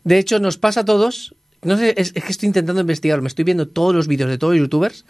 De hecho, nos pasa a todos. No sé, es, es que estoy intentando investigar. Me estoy viendo todos los vídeos de todos los youtubers.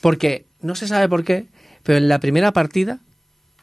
Porque no se sabe por qué, pero en la primera partida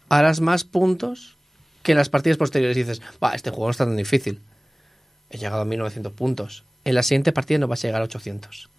harás más puntos que en las partidas posteriores. Y dices, va, este juego no está tan difícil. He llegado a 1900 puntos. En la siguiente partida no vas a llegar a 800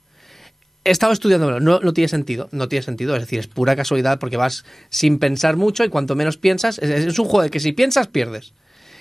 he estado estudiándolo, no, no tiene sentido, no tiene sentido, es decir, es pura casualidad porque vas sin pensar mucho y cuanto menos piensas, es, es un juego de que si piensas pierdes.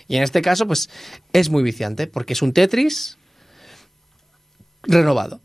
Y en este caso, pues es muy viciante porque es un Tetris renovado.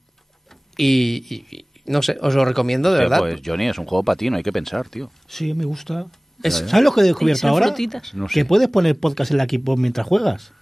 Y, y- y no sé, os lo recomiendo de verdad. Pues Johnny, es un juego para ti, no hay que pensar, tío. Sí, me gusta. Es- ¿Sabes lo que he descubierto ahora? No sé. Que puedes poner podcast en la Xbox mientras juegas.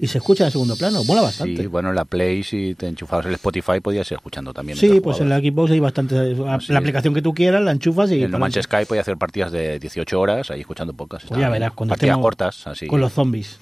Y se escucha en segundo plano. Mola bastante. Sí, bueno, en la Play, si te enchufabas el Spotify, podías ir escuchando también. Sí, pues en la. Xbox hay bastante. sí. La aplicación que tú quieras, la enchufas y. En No Manches. Sky podía hacer partidas de 18 horas ahí escuchando podcast. Pues ya verás, cuando partidas cortas, así. Con los zombies.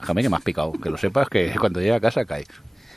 Déjame que me has picado. Que lo sepas que cuando llegue a casa cae.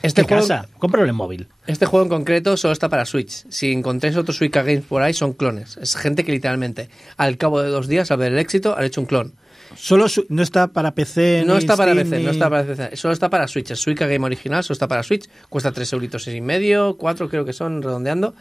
Este ¿Qué juego, casa? Cómpralo en móvil. este juego en concreto solo está para Switch. Si encontréis otros Suica Games por ahí, son clones. Es gente que literalmente, al cabo de dos días, al ver el éxito, han hecho un clon. Solo su- no está para PC. No ni está para Steam, PC, ni- no está para PC. Solo está para Switch. El Suica Game original solo está para Switch. Cuesta 3 euritos y medio, 4 creo que son, redondeando.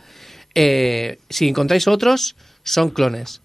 Eh, si encontráis otros, son clones.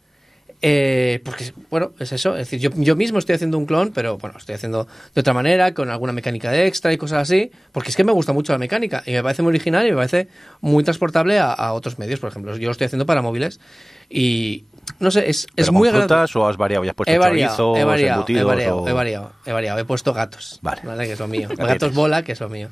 Eh, porque, bueno, es eso. Es decir, yo, yo mismo estoy haciendo un clon, pero bueno, estoy haciendo de otra manera, con alguna mecánica de extra y cosas así. Porque es que me gusta mucho la mecánica y me parece muy original y me parece muy transportable a, a otros medios. Por ejemplo, yo lo estoy haciendo para móviles y no sé, es, es ¿Pero muy agradable. frutas o has variado? ¿Ya has puesto He variado, chorizos, he variado, he embutidos variado, o- he variado, he variado. He puesto gatos, Vale. Que es lo mío. Gatos bola, que es lo mío.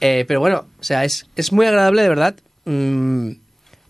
Eh, pero bueno, o sea, es, es muy agradable, de verdad. Mm,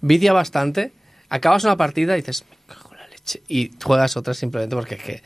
vicia bastante. Acabas una partida y dices, me cago en la leche. Y juegas otra simplemente porque es que...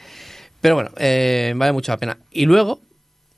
Pero bueno, eh, vale mucho la pena. Y luego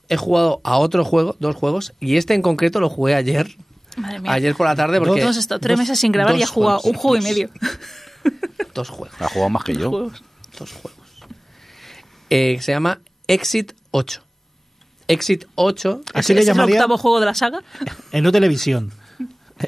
he jugado a otro juego, dos juegos, y este en concreto lo jugué ayer. Madre mía. Ayer por la tarde porque... Hemos estado tres dos- meses sin grabar y dos ha jugado juegos, un juego y dos- medio. Dos juegos. Ha jugado más que yo. Juegos. dos juegos. Eh, se llama Exit 8. Exit 8. Así ¿Es le el llamaría octavo juego de la saga? en no televisión.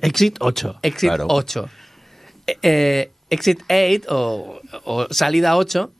Exit 8. Exit Claro. 8. Eh, eh, Exit 8 o, o Salida 8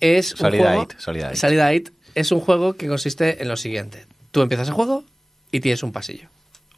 es Salida un juego. 8, salida 8. Salida 8 es un juego que consiste en lo siguiente: tú empiezas el juego y tienes un pasillo.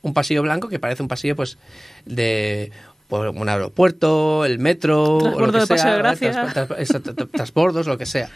Un pasillo blanco que parece un pasillo, pues, de pues, un aeropuerto, el metro, o Transbordo lo que de sea, Paseo de. Gracia. Trans- trans- transbordos, lo que sea.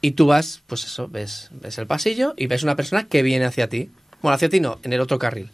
Y tú vas, pues eso, ves, ves el pasillo y ves una persona que viene hacia ti. Bueno, hacia ti no, en el otro carril.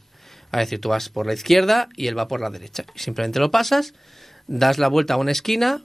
Es decir, tú vas por la izquierda y él va por la derecha. Y simplemente lo pasas, das la vuelta a una esquina,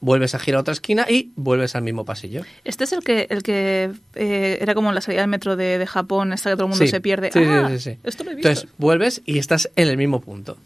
vuelves a girar a otra esquina y vuelves al mismo pasillo. Este es el que el que eh, era como la salida del metro de, de Japón, esta que todo el mundo Sí. se pierde. Sí, sí, Ah, sí, sí. Esto lo he visto. Entonces, vuelves y estás en el mismo punto.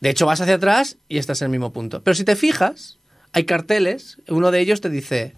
De hecho, vas hacia atrás y estás en el mismo punto. Pero si te fijas, hay carteles. Uno de ellos te dice...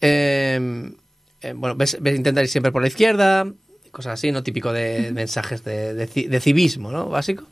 eh, eh, bueno, ves, ves intentar ir siempre por la izquierda, cosas así, ¿no? Típico de mensajes de, de ci- de civismo, ¿no? Básico.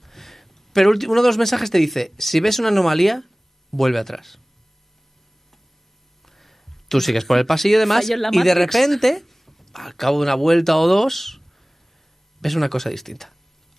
Pero uno de los mensajes te dice, si ves una anomalía, vuelve atrás. Tú sigues por el pasillo y demás, y de repente, al cabo de una vuelta o dos, ves una cosa distinta.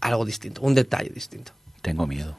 Algo distinto, un detalle distinto. Tengo miedo.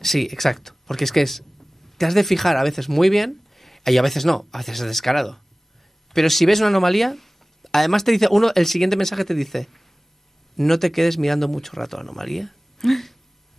Sí, exacto. Porque es que es. Te has de fijar a veces muy bien y a veces no, a veces es descarado. Pero si ves una anomalía, además te dice, uno, el siguiente mensaje te dice, no te quedes mirando mucho rato la anomalía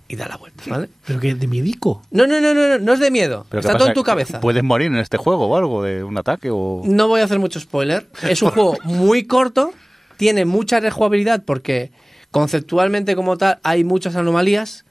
y da la vuelta, ¿vale? Pero que de miedico. No, no, no, no, no, no es de miedo. ¿Pero qué Está todo pasa? en tu cabeza. ¿Puedes morir en este juego o algo de un ataque o...? No voy a hacer mucho spoiler. Es un juego muy corto, tiene mucha rejugabilidad porque conceptualmente como tal hay muchas anomalías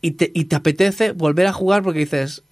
y te, apetece volver a jugar porque dices,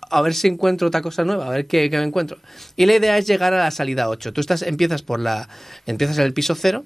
a ver si encuentro otra cosa nueva, a ver qué, qué me encuentro. Y la idea es llegar a la salida 8. Tú estás, empiezas por la, empiezas en el piso 0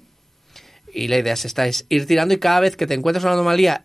y la idea es, esta, es ir tirando y cada vez que te encuentras una anomalía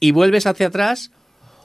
y vuelves hacia atrás,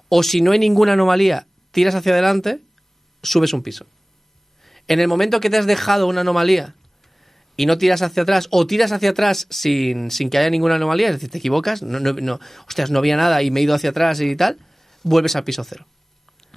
o si no hay ninguna anomalía, tiras hacia adelante, subes un piso. En el momento que te has dejado una anomalía y no tiras hacia atrás, o tiras hacia atrás sin, sin que haya ninguna anomalía, es decir, te equivocas, no, no, no, hostias, no había nada y me he ido hacia atrás y tal, vuelves al piso cero.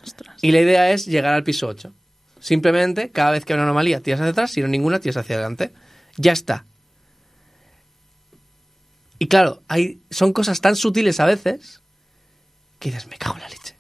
Ostras. Y la idea es llegar al piso 8. Simplemente, cada vez que hay una anomalía, tiras hacia atrás, si no ninguna, tiras hacia adelante. Ya está. Y claro, hay, son cosas tan sutiles a veces que dices, me cago en la leche.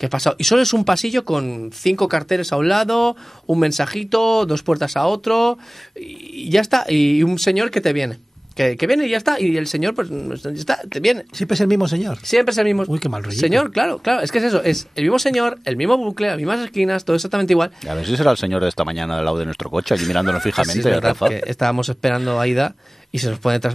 ¿Qué ha pasado? Y solo es un pasillo con cinco carteles a un lado, un mensajito, dos puertas a otro, y ya está. Y un señor que te viene. Que, que viene y ya está. Y el señor, pues, ya está, te viene. Siempre es el mismo señor. Siempre es el mismo. Uy, qué mal rollito. Señor, claro, claro. Es que es eso. Es el mismo señor, el mismo bucle, las mismas esquinas, todo exactamente igual. A ver si será el señor de esta mañana al lado de nuestro coche, allí mirándonos Sí, fijamente. es verdad Rafa. que estábamos esperando a Ida y se nos pone detrás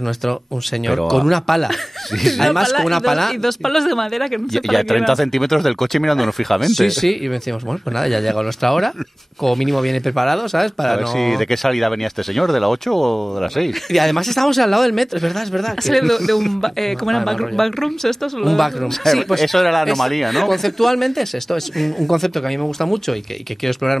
nuestro un señor Pero, con una pala. Además, pala con una y dos- pala. Y dos palos de madera que no sé Y, y a qué 30 eran. centímetros del coche mirándonos fijamente. Sí, sí, y decimos, bueno, pues nada, ya ha llegado nuestra hora. Como mínimo viene preparado, ¿sabes? Para A ver no... si de qué salida venía este señor, de la 8 o de la 6. Y además estábamos al lado del metro, es verdad, es verdad. Que- de, de un. ba- Eh, ¿Cómo eran? Back- backrooms estos? Un backroom. Eso era la es- anomalía, ¿no? Conceptualmente es esto, es un, un concepto que a mí me gusta mucho y que, y que quiero explorar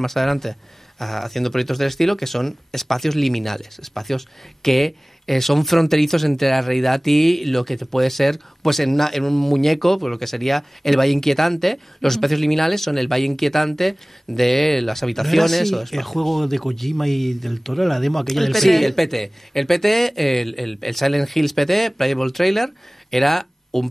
más adelante ah, haciendo proyectos del estilo, que son espacios liminales, espacios que eh, son fronterizos entre la realidad y lo que te puede ser, pues en, una- en un muñeco, pues lo que sería el valle inquietante. Los espacios liminales son el valle inquietante de las ¿No era habitaciones. así o el juego de Kojima y del Toro, la demo aquella El del Sí, PT. el PT. El PT, el, el- el Silent Hills PT, Playable Trailer, era un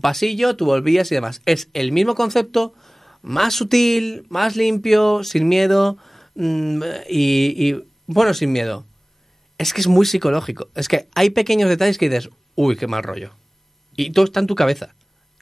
pasillo, tú volvías y demás. Es el mismo concepto, más sutil, más limpio, sin miedo mm, y, y, bueno, sin miedo. Es que es muy psicológico. Es que hay pequeños detalles que dices, uy, qué mal rollo. Y todo está en tu cabeza.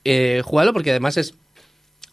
Eh, jugalo porque además es,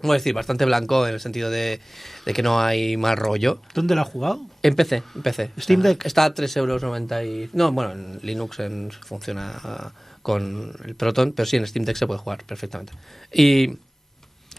voy a decir, bastante blanco en el sentido de, de que no hay mal rollo. ¿Dónde lo has jugado? Empecé, empecé. Steam Deck. Está a 3,90 euros. Y... No, bueno, en Linux en- funciona con el Proton, pero sí, en Steam Deck se puede jugar perfectamente. Y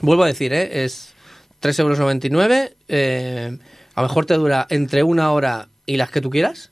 vuelvo a decir, ¿eh? es 3,99 euros. Eh, a lo mejor te dura entre una hora y las que tú quieras.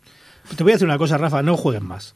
Te voy a decir una cosa, Rafa, no juegues más.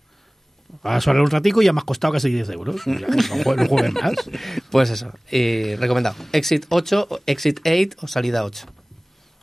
Vas a hablar un ratico y ya me has costado casi 10 euros. Ya, no, no juegues más. Pues eso, y recomendado. Exit 8, o Exit 8 o Salida 8.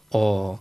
O,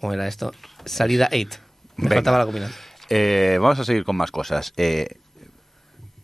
¿cómo era esto? Salida 8. Me Venga. faltaba la combinación. Eh, vamos a seguir con más cosas. Eh,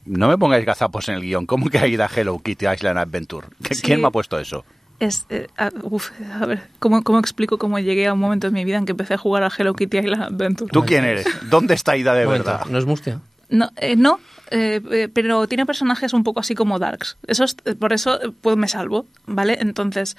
no me pongáis gazapos en el guion. ¿Cómo que hay da Hello Kitty Island Adventure? ¿Qué- Sí. ¿Quién me ha puesto eso? Es, eh, a, uf, a ver, ¿cómo, ¿cómo explico cómo llegué a un momento en mi vida en que empecé a jugar a Hello Kitty Island Adventure? ¿Tú quién eres? ¿Dónde está Ida de momento, verdad? ¿No es Mustia? No, eh, no eh, eh, pero tiene personajes un poco así como darks. Eso es- por eso eh, pues me salvo, ¿vale? Entonces,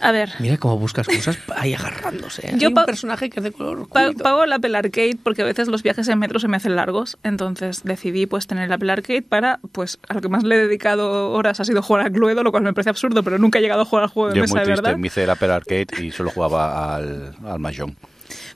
a ver, Mira cómo buscas cosas ahí agarrándose. ¿eh? Yo Hay un personaje que es de color pa- pago el Apple Arcade porque a veces los viajes en metro se me hacen largos. Entonces decidí pues tener el Apple Arcade para, pues, a lo que más le he dedicado horas ha sido jugar a Cluedo, lo cual me parece absurdo, pero nunca he llegado a jugar al juego de Yo mesa muy de triste. verdad. Me hice el Apple Arcade y solo jugaba al, al Mahjong.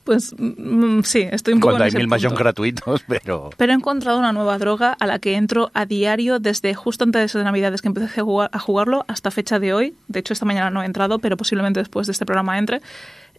Pues mm, sí, estoy un poco Cuando en hay ese mil gratuitos, pero... Pero he encontrado una nueva droga a la que entro a diario desde justo antes de Navidades que empecé a, jugar- a jugarlo hasta fecha de hoy. De hecho, esta mañana no he entrado, pero posiblemente después de este programa entre.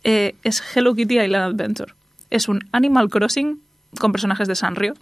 Eh, es Hello Kitty Island Adventure. Es un Animal Crossing con personajes de Sanrio.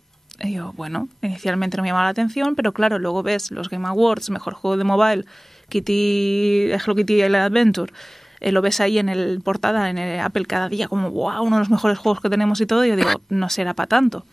Y yo, bueno, inicialmente no me llamaba la atención, pero claro, luego ves los Game Awards, mejor juego de mobile, Kitty, Hello Kitty Island Adventure. Eh, lo ves ahí en el portada, en el Apple cada día, como, wow, uno de los mejores juegos que tenemos y todo. Y yo digo, no será para tanto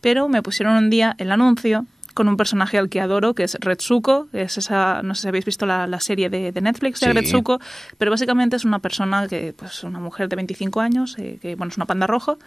pero me pusieron un día el anuncio con un personaje al que adoro, que es Retsuko, que es esa, no sé si habéis visto la, la serie de, de Netflix de Sí. Retsuko, pero básicamente es una persona que, pues una mujer de 25 años, eh, que bueno, es una panda rojo,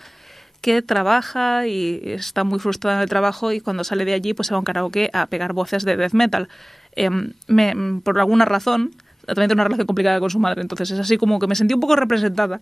que trabaja y está muy frustrada en el trabajo y cuando sale de allí pues se va a un karaoke a pegar voces de death metal. Em, me- por alguna razón, también tiene una relación complicada con su madre, entonces es así como que me sentí un poco representada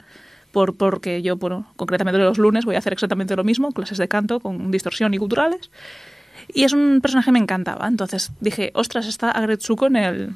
por, porque yo, bueno, concretamente los lunes voy a hacer exactamente lo mismo, clases de canto con distorsión y culturales. Y es un personaje que me encantaba. Entonces dije, ostras, está Agretsuko en el,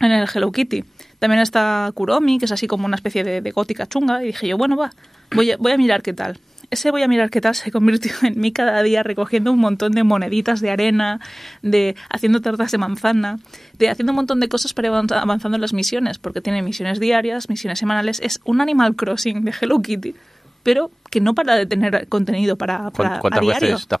en el Hello Kitty. También está Kuromi, que es así como una especie de, de gótica chunga. Y dije yo, bueno, va, voy a, voy a mirar qué tal. Ese voy a mirar qué tal se convirtió en mí cada día recogiendo un montón de moneditas de arena, de haciendo tartas de manzana, de haciendo un montón de cosas para ir avanz- avanzando en las misiones, porque tiene misiones diarias, misiones semanales. Es un Animal Crossing de Hello Kitty, pero que no para de tener contenido para, ¿Cuán- para a ¿Cuántas diario. veces te has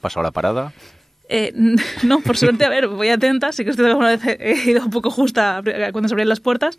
pasado la parada? Eh, no, por suerte, a ver, voy atenta. Sí que estoy alguna vez he ido un poco justa cuando se abrían las puertas.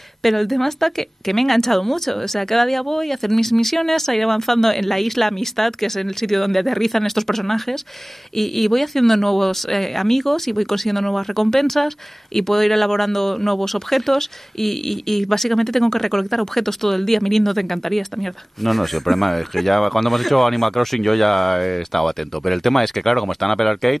Pero el tema está que, que me he enganchado mucho. O sea, cada día voy a hacer mis misiones, a ir avanzando en la isla Amistad, que es el sitio donde aterrizan estos personajes. Y, y voy haciendo nuevos eh, amigos y voy consiguiendo nuevas recompensas y puedo ir elaborando nuevos objetos. Y, y- y básicamente tengo que recolectar objetos todo el día. Mirindo, te encantaría esta mierda. No, no, sí, el problema es que ya cuando hemos hecho Animal Crossing yo ya he estado atento. Pero el tema es que, claro, como está en Apple Arcade,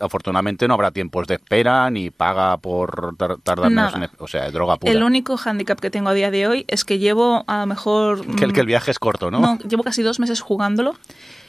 afortunadamente no habrá tiempos de espera ni paga por tar- tardar menos en... O sea, droga pura. El único hándicap que tengo a día de hoy es que llevo a lo mejor... Que el, mm, que el viaje es corto, ¿no? No, llevo casi dos meses jugándolo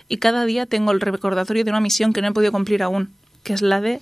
y cada día tengo el recordatorio de una misión que no he podido cumplir aún, que es la de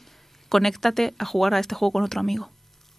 conéctate a jugar a este juego con otro amigo.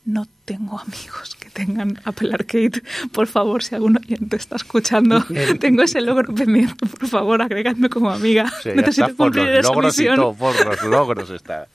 No tengo amigos que tengan Apple Arcade. Por favor, si algún oyente está escuchando, tengo ese logro pendiente. Por favor, agregadme como amiga. Sí, Necesito cumplir esa y misión. todo, por los logros está.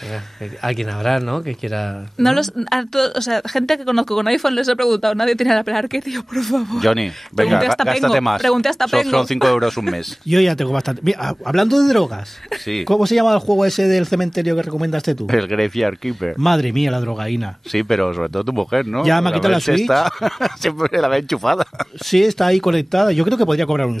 Venga, eh, alguien habrá, ¿no? Que quiera. No los, a o sea, gente que conozco con iPhone les he preguntado, nadie tiene el Apple Arcade por favor. Johnny, venga, Pregunté hasta gástate Pengo, más. pregunté hasta son, Pengo. son 5 euros un mes. Yo ya tengo bastante. Mira, ah, hablando de drogas, Sí. ¿cómo se llama el juego ese del cementerio que recomendaste tú? El Graveyard Keeper. Madre mía, la drogaína. Sí, pero sobre todo tu mujer, ¿no? Ya me ha quitado la Switch. Está, siempre la ve enchufada. Sí, está ahí conectada. Yo creo que podría cobrar un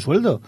sueldo.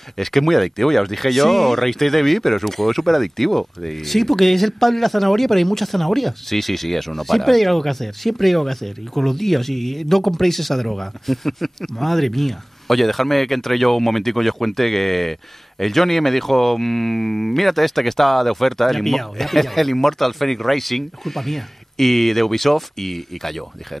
Es que es muy adictivo, ya os dije yo, Sí. reísteis de mí, pero es un juego súper adictivo. Sí, porque es el palo y la zanahoria, pero hay muchas zanahorias. Sí, sí, sí, eso no para. Siempre hay algo que hacer, siempre hay algo que hacer. Y con los días, y no compréis esa droga. Madre mía. Oye, dejadme que entre yo un momentico y os cuente que el Johnny me dijo, mm, mírate este que está de oferta, el, pillado. el Immortal Phoenix Racing, Es culpa mía. Y de Ubisoft, y, y cayó. Dije,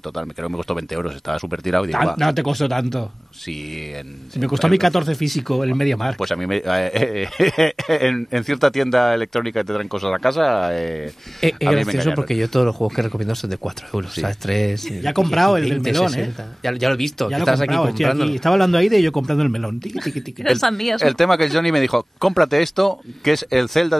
total, me creo que me costó 20 euros, estaba súper tirado. Y digo, va, no te costó tanto. si en, Si me costó a mí en- 14 físico el MediaMarkt. Pues a mí, me, eh, eh, en, en cierta tienda electrónica que te traen cosas a casa, eh, a mí me engañaron. porque yo todos los juegos que recomiendo son de 4 euros. Sí. ¿sabes? 3, Ya he comprado el melón, ¿eh? Ya, ya lo he visto. ya lo estás aquí comprado, comprando. aquí. Estaba hablando ahí de yo comprando el melón. Tiqui. Eres sandías. ¿no? El tema que el Johnny me dijo, cómprate esto, que es el Zelda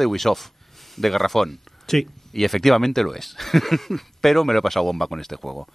de Ubisoft, de garrafón. Sí. Y efectivamente lo es. Pero me lo he pasado bomba con este juego.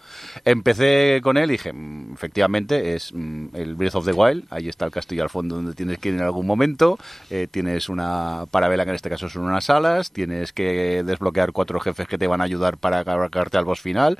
Empecé con él y dije, "Mm, efectivamente, es mm, el Breath of the Wild. Ahí está el castillo al fondo donde tienes que ir en algún momento. Eh, tienes una parabela, que en este caso son unas alas. Tienes que desbloquear cuatro jefes que te van a ayudar para cargarte al boss final.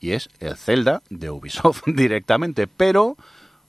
Y es el Zelda de Ubisoft directamente. Pero,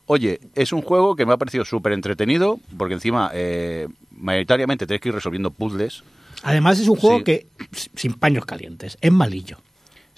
oye, es un juego que me ha parecido súper entretenido. Porque encima, eh, mayoritariamente tienes que ir resolviendo puzzles. Además es un juego Sí. que, sin paños calientes, es malillo.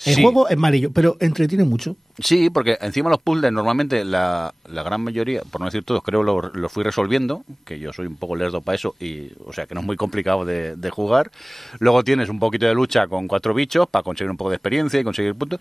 El Sí. juego es malillo, pero entretiene mucho. Sí, porque encima los puzzles normalmente la, la gran mayoría, por no decir todos, creo lo, lo fui resolviendo, que yo soy un poco lerdo para eso, y o sea que no es muy complicado de, de jugar. Luego tienes un poquito de lucha con cuatro bichos para conseguir un poco de experiencia y conseguir puntos.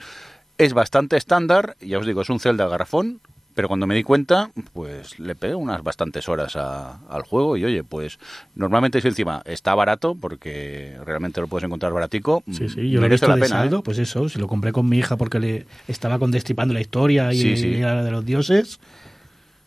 Es bastante estándar, ya os digo, es un Zelda garrafón, pero cuando me di cuenta, pues le pegué unas bastantes horas a- al juego y oye, pues normalmente si encima está barato, porque realmente lo puedes encontrar baratico, Sí, sí, yo lo he merece visto la de pena. ¿eh? saldo, pues eso, si lo compré con mi hija porque le estaba con destripando la historia y, Sí, sí. y la de los dioses.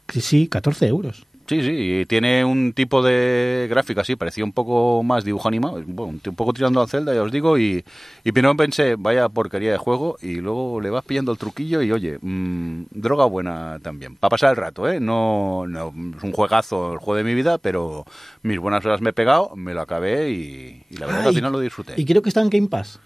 Sí, sí, 14 euros. Sí, sí, y tiene un tipo de gráfica así, parecía un poco más dibujo animado, bueno, un poco tirando al Zelda, ya os digo, y, y primero pensé, vaya porquería de juego, y luego le vas pillando el truquillo y oye, mm, droga buena también, para pasar el rato, ¿eh? No, no, es un juegazo, el juego de mi vida, pero mis buenas horas me he pegado, me lo acabé y, y la verdad que al final lo disfruté. Y creo que está en Game Pass.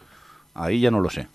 Ahí ya no lo sé.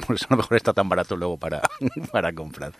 Por eso a lo mejor está tan barato luego para, para comprar.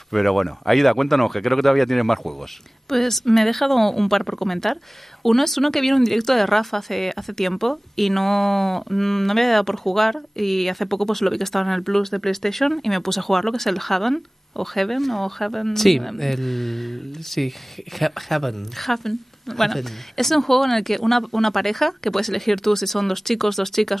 Pero bueno, Aida, cuéntanos, que creo que todavía tienes más juegos. Pues me he dejado un par por comentar. Uno es uno que vino en directo de Rafa hace, hace tiempo y no, no me había dado por jugar y hace poco pues lo vi que estaba en el Plus de PlayStation y me puse a jugarlo, que es el Heaven o Heaven o Heaven. Sí, em, el, sí, He- Heaven. Heaven. Bueno, Heaven. es un juego en el que una, una pareja, que puedes elegir tú si son dos chicos, dos chicas,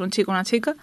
un chico, una chica,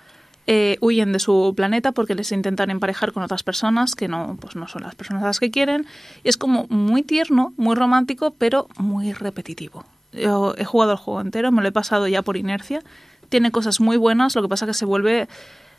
eh, huyen de su planeta porque les intentan emparejar con otras personas que no, pues no son las personas a las que quieren. Y es como muy tierno, muy romántico, pero muy repetitivo. Yo he jugado el juego entero, me lo he pasado ya por inercia. Tiene cosas muy buenas, lo que pasa que se vuelve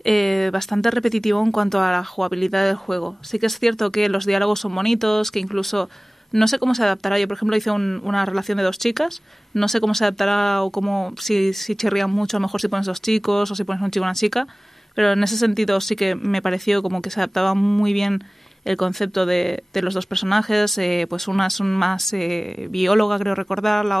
eh, bastante repetitivo en cuanto a la jugabilidad del juego. Sí que es cierto que los diálogos son bonitos, que incluso no sé cómo se adaptará. Yo, por ejemplo, hice un- una relación de dos chicas. No sé cómo se adaptará o cómo, si, si chirrían mucho, a lo mejor si pones dos chicos o si pones un chico y una chica. Pero en ese sentido sí que me pareció como que se adaptaba muy bien el concepto de, de los dos personajes. Eh, pues una es un más eh, bióloga, creo recordar, la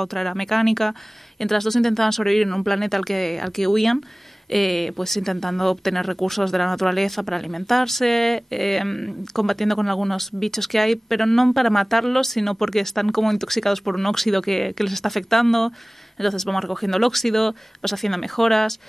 otra era mecánica. Entre las dos intentaban sobrevivir en un planeta al que, al que huían eh, pues intentando obtener recursos de la naturaleza para alimentarse, eh, combatiendo con algunos bichos que hay, pero no para matarlos, sino porque están como intoxicados por un óxido que, les está afectando. Entonces vamos recogiendo el óxido, vas haciendo mejoras.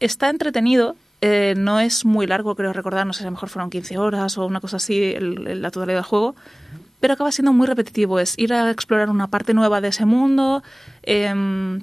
Está entretenido, eh, no es muy largo, creo recordar, no sé a lo mejor fueron 15 horas o una cosa así, la totalidad del juego, pero acaba siendo muy repetitivo. Es ir a explorar una parte nueva de ese mundo, em,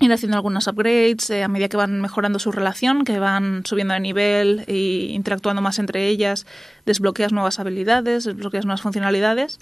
ir haciendo algunos upgrades eh, a medida que van mejorando su relación, que van subiendo de nivel e interactuando más entre ellas, desbloqueas nuevas habilidades, desbloqueas nuevas funcionalidades,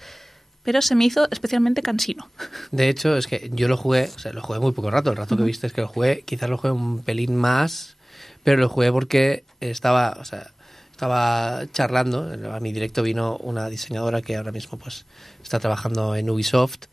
pero se me hizo especialmente cansino. De hecho, es que yo lo jugué, o sea, lo jugué muy poco rato. El rato que viste es que lo jugué, quizás lo jugué un pelín más, pero lo jugué porque estaba, o sea, estaba charlando. A mi directo vino una diseñadora que ahora mismo pues está trabajando en Ubisoft,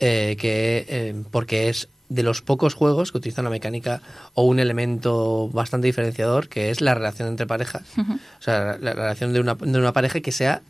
eh, que eh, porque es de los pocos juegos que utilizan una mecánica o un elemento bastante diferenciador, que es la relación entre parejas. O sea, la, la relación de una, de una pareja que sea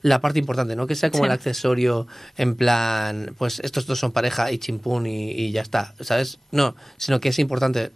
la parte importante, no que sea como Sí. el accesorio en plan, pues estos dos son pareja y chimpún y, y ya está, ¿sabes? No, sino que es importante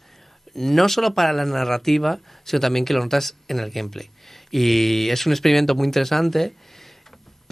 no solo para la narrativa, sino también que lo notas en el gameplay. Y es un experimento muy interesante,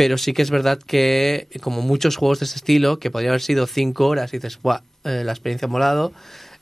Pero sí que es verdad que, como muchos juegos de ese estilo, que podrían haber sido 5 horas y dices, ¡buah! eh, la experiencia ha molado.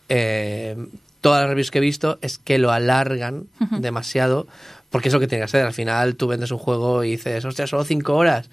eh, todas las reviews que he visto es que lo alargan demasiado, porque es lo que tiene que ser. Al final tú vendes un juego y dices, hostia, solo 5 horas.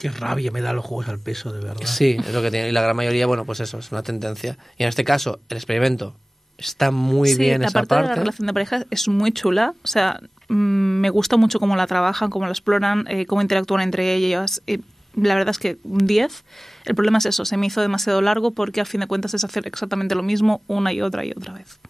Qué rabia me da los juegos al peso, de verdad. Sí, es lo que tiene. Y la gran mayoría, bueno, pues eso, es una tendencia. Y en este caso, el experimento está muy sí, bien la esa parte de la parte. relación de pareja es muy chula. O sea, me gusta mucho cómo la trabajan, cómo la exploran, eh, cómo interactúan entre ellas. Eh, la verdad es que un 10. El problema es eso, se me hizo demasiado largo porque a fin de cuentas es hacer exactamente lo mismo una y otra y otra vez.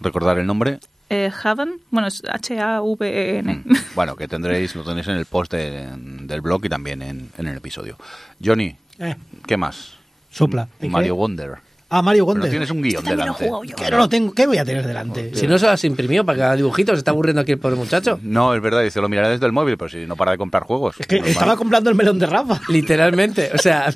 Recordar el nombre. Eh, Haven, bueno, es H-A-V-E-N. Mm. Bueno, que tendréis, lo tenéis en el post de- del blog y también en, en el episodio. Johnny, Eh, ¿qué más? sopla. Mario Wonder. Ah, Mario Pero Wonder. tienes un guion he delante. yo. Que no lo tengo. ¿Qué voy a tener delante? Si no se las imprimió para que haga dibujitos, se está aburriendo aquí el pobre muchacho. No, es verdad, dice, lo miraré desde el móvil, pero si no para de comprar juegos. Es que Normal. estaba comprando el melón de Rafa. Literalmente. O sea,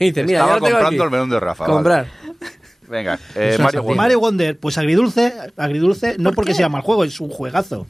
me dice, mira, Estaba ya lo tengo comprando aquí. el melón de Rafa. Comprar. vale. Venga, eh, Mario. Wonder. Mario Wonder, pues agridulce, agridulce, no ¿Por porque qué? sea mal juego, es un juegazo.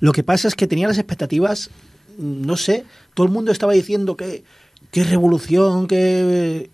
Lo que pasa es que tenía las expectativas, mm, no sé, todo el mundo estaba diciendo que qué revolución, que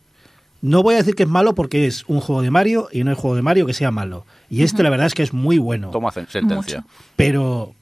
no voy a decir que es malo porque es un juego de Mario y no hay juego de Mario que sea malo. Y este la verdad es que es muy bueno. Toma sen- sentencia. Mucho. Pero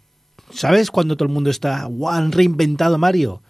¿sabes cuando todo el mundo está, "Guau, han reinventado Mario"?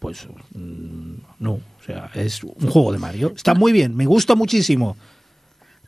Pues mm, no, o sea, es un juego de Mario. Está muy bien, me gusta muchísimo.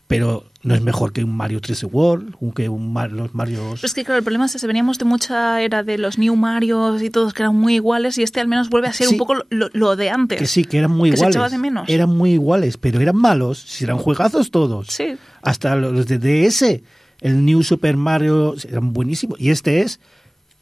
Pero no es mejor que un Mario 3D World, que un Mar- los Marios. Pero es que claro, el problema es ese, veníamos de mucha era de los New Marios y todos que eran muy iguales y este al menos vuelve a ser Sí. un poco lo, lo de antes. Que sí, que eran muy que se iguales. echaba de menos. Eran muy iguales, pero eran malos. Si eran juegazos todos. Sí. Hasta los de DS, el New Super Mario, eran buenísimos. Y este es,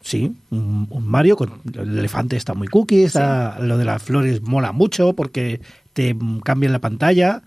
sí, un, un Mario con. El elefante está muy cookie, está, lo de las flores mola mucho porque te cambian la pantalla.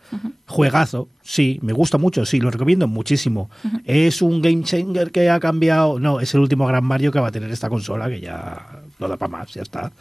Juegazo, sí, me gusta mucho, sí, lo recomiendo muchísimo. Es un game changer que ha cambiado. No, es el último gran Mario que va a tener esta consola, que ya no da para más, ya está.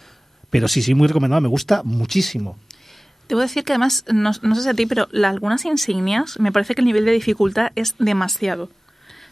Pero sí, sí, muy recomendado, me gusta muchísimo. Debo decir que además, no, no sé si a ti, pero la- algunas insignias me parece que el nivel de dificultad es demasiado.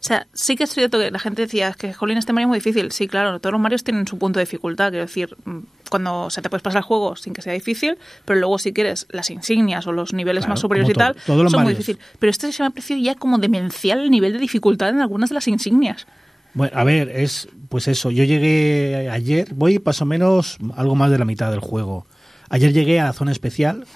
O sea, sí que es cierto que la gente decía "Es que, jolín, este Mario es muy difícil. Sí, claro, todos los Marios tienen su punto de dificultad. Quiero decir, mm, cuando se te puedes pasar el juego sin que sea difícil, pero luego si quieres las insignias o los niveles Claro, más superiores y tal, son muy Marios. difíciles. Pero este se me ha parecido ya como demencial el nivel de dificultad en algunas de las insignias. Bueno, a ver, es pues eso. Yo llegué ayer, voy más o menos algo más de la mitad del juego. Ayer llegué a la zona especial,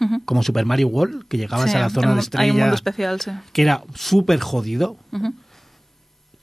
Ujú. como Super Mario World, que llegabas Sí, a la zona hay de un- Hay un estrella, mundo especial, sí. que era súper jodido. Ujú.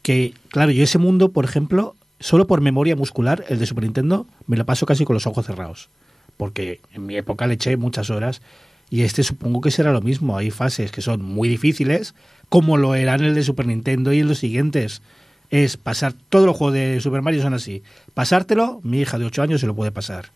Que, claro, yo ese mundo, por ejemplo, solo por memoria muscular, el de Super Nintendo, me lo paso casi con los ojos cerrados. Porque en mi época le eché muchas horas. Y este supongo que será lo mismo. Hay fases que son muy difíciles, como lo eran el de Super Nintendo y en los siguientes. Es pasar, todos los juegos de Super Mario son así. Pasártelo, mi hija de 8 años se lo puede pasar.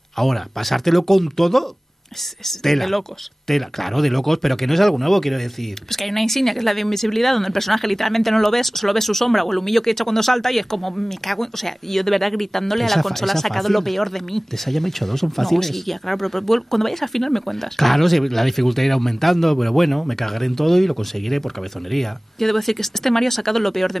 Ahora, pasártelo con todo, Es, es Tela. de locos. tela, claro, de locos, pero que no es algo nuevo, quiero decir. Pues que hay una insignia que es la de invisibilidad, donde el personaje literalmente no lo ves, solo ves su sombra o el humillo que echa cuando salta y es como, me cago en... O sea, yo de verdad gritándole a la consola ha sacado fácil. lo peor de mí. Les haya hecho dos, son No, fáciles. sí, ya, claro, pero, cuando vayas al final me cuentas. Claro, sí, la dificultad irá aumentando, pero bueno, me cagaré en todo y lo conseguiré por cabezonería. Yo debo decir que este Mario ha sacado lo peor de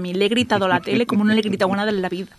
mí. Le he gritado a la tele como no le he gritado a nada en la vida.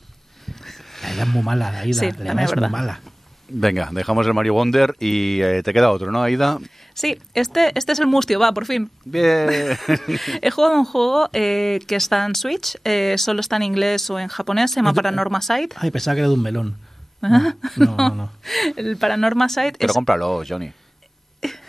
La edad es muy mala, la Sí, la es es muy verdad. mala. Venga, dejamos el Mario Wonder y eh, te queda otro, ¿no, Aida? Sí, este, este es el mustio, va, por fin. Bien. He jugado un juego eh, que está en Switch, eh, solo está en inglés o en japonés, se llama Paranorma Side. Ay, pensaba que era de un melón. No, no, no. no. El Paranorma Side Pero es cómpralo, Johnny.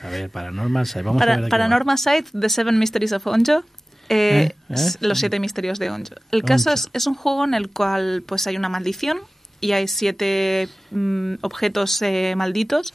A ver, Paranormal Side, vamos a Para, ver. de qué Paranorma Side, The Seven Mysteries of Onjo. eh, ¿Eh? ¿Eh? Los siete misterios de Onjo. El caso Onjo. es, es un juego en el cual pues hay una maldición y hay siete mm, objetos eh, malditos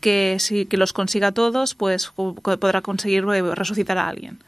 que si que los consiga todos, pues podrá conseguir eh, resucitar a alguien.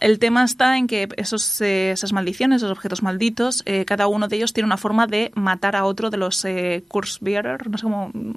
El tema está en que esos, eh, esas maldiciones, esos objetos malditos, eh, cada uno de ellos tiene una forma de matar a otro de los curse bearer, no sé cómo, mm,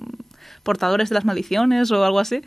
portadores de las maldiciones o algo así.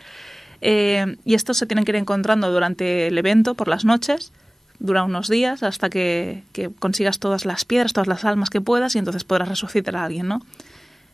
Y estos se tienen que ir encontrando durante el evento por las noches. Dura unos días hasta que, consigas todas las piedras, todas las almas que puedas y entonces podrás resucitar a alguien, ¿no?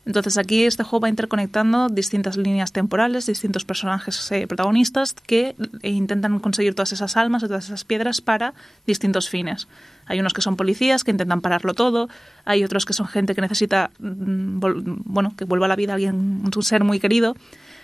Entonces aquí este juego va interconectando distintas líneas temporales, distintos personajes eh, protagonistas que eh, intentan conseguir todas esas almas, todas esas piedras para distintos fines. Hay unos que son policías que intentan pararlo todo, hay otros que son gente que necesita, mm, bueno, que vuelva a la vida alguien, un ser muy querido.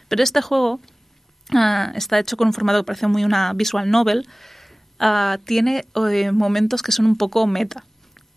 Pero este juego ah, está hecho con un formato que parece muy una visual novel. Ah, tiene eh, momentos que son un poco meta.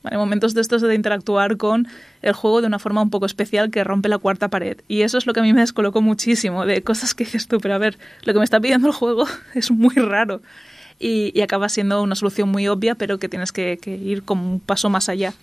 ¿vale? Momentos de estos de interactuar con el juego de una forma un poco especial que rompe la cuarta pared. Y eso es lo que a mí me descolocó muchísimo, de cosas que dices tú, pero a ver, lo que me está pidiendo el juego es muy raro. Y, y acaba siendo una solución muy obvia, pero que tienes que, que ir como un paso más allá.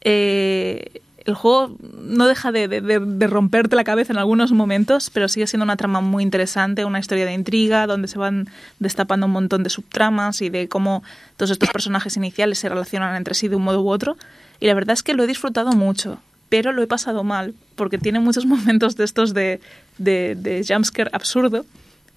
Eh, el juego no deja de, romperte la cabeza en algunos momentos, pero sigue siendo una trama muy interesante, una historia de intriga, donde se van destapando un montón de subtramas y de cómo todos estos personajes iniciales se relacionan entre sí de un modo u otro. Y la verdad es que lo he disfrutado mucho, pero lo he pasado mal, porque tiene muchos momentos de estos de, de, de jumpscare absurdo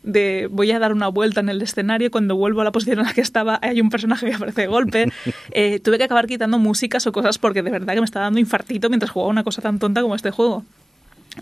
de voy a dar una vuelta en el escenario cuando vuelvo a la posición en la que estaba hay un personaje que aparece de golpe. Eh, tuve que acabar quitando músicas o cosas porque de verdad que me estaba dando infartito mientras jugaba una cosa tan tonta como este juego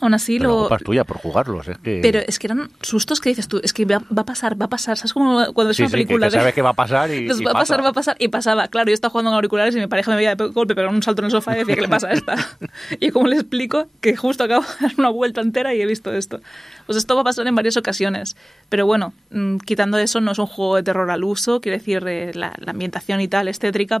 aún así Pero la lo culpa es tuya por jugarlos. Es que... pero es que eran sustos que dices tú es que va, va a pasar va a pasar sabes como cuando es Sí, una sí, que- película que de sabes que va a pasar y- y va a pasar pasa. va a pasar y pasaba claro yo estaba jugando con auriculares y mi pareja me veía de golpe pegaba un salto en el sofá y decía ¿qué le pasa a esta? y como le explico que justo acabo de dar una vuelta entera y he visto esto pues esto va a pasar en varias ocasiones pero bueno mm, quitando eso no es un juego de terror al uso quiere decir eh, la, la ambientación y tal es tétrica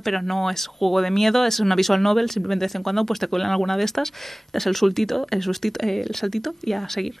pero no es juego de miedo es una visual novel simplemente de vez en cuando pues te cuelan alguna de estas das el sultito el, sustito, eh, el saltito y a seguir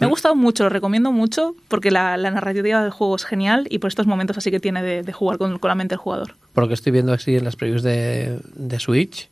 me ha gustado mucho, lo recomiendo mucho porque la, la narrativa del juego es genial y por estos momentos así que tiene de, de jugar con, con la mente del jugador. Por lo que estoy viendo así en las previews de, de Switch,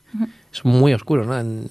es muy oscuro, ¿no?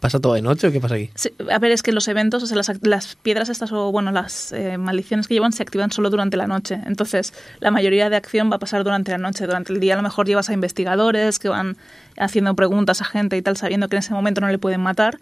¿Pasa todo de noche o qué pasa aquí? Sí, a ver, es que los eventos, o sea, las, las piedras estas o, bueno, las eh, maldiciones que llevan se activan solo durante la noche. Entonces, la mayoría de acción va a pasar durante la noche. Durante el día a lo mejor llevas a investigadores que van haciendo preguntas a gente y tal, sabiendo que en ese momento no le pueden matar.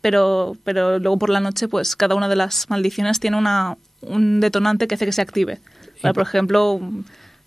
Pero, pero luego por la noche, pues cada una de las maldiciones tiene una, un detonante que hace que se active. Por ejemplo,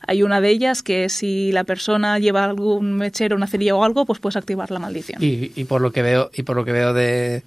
hay una de ellas que si la persona lleva algún mechero, una cerilla o algo, pues puedes activar la maldición. Y, y por lo que veo, y por lo que veo de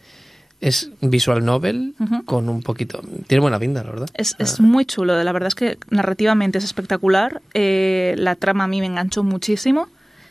es visual novel con un poquito. Tiene buena pinta, la verdad. Es, es muy chulo, la verdad es que narrativamente es espectacular. eh, la trama a mí me enganchó muchísimo.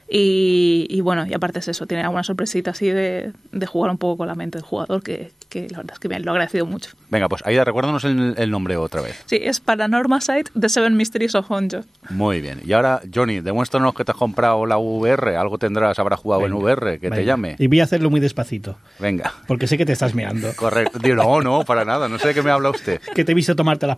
Y, y bueno, y aparte es eso, tiene alguna sorpresita así de, de jugar un poco con la mente del jugador, que, que la verdad es que me lo he agradecido mucho. Venga, pues Aida, recuérdanos el, el nombre otra vez. Sí, es Paranormal Site The Seven Mysteries of Honjo. Muy bien. Y ahora, Johnny, demuéstranos que te has comprado la VR. Algo tendrás, habrás jugado en VR, que te llame. Y voy a hacerlo muy despacito, Venga. porque sé que te estás meando. Correcto. Digo, No, no, para nada. No sé de qué me habla usted. Que te he visto tomarte las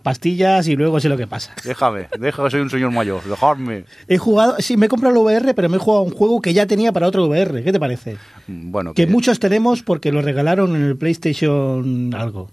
pastillas y luego sé lo que pasa. Déjame, deja que soy un señor mayor. Dejadme. He jugado, sí, me he comprado el VR, pero me he jugado a un juego que ya tenía para otro VR. ¿Qué te parece? Mm, Bueno, Que muchos tenemos porque lo regalaron en el PlayStation algo.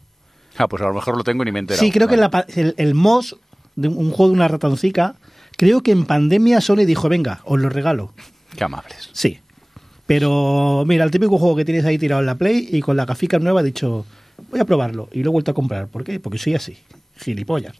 Ah, pues a lo mejor lo tengo y ni me he enterado. Sí, creo que la el, el MOS, de un, un juego de una ratoncica, creo que en pandemia Sony dijo, venga, os lo regalo. Qué amables. Sí. Pero mira, el típico juego que tienes ahí tirado en la Play y con la gafica nueva he dicho, voy a probarlo. Y lo he vuelto a comprar. ¿Por qué? Porque soy así. Gilipollas.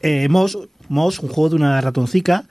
Eh, Moss, Moss, un juego de una ratoncica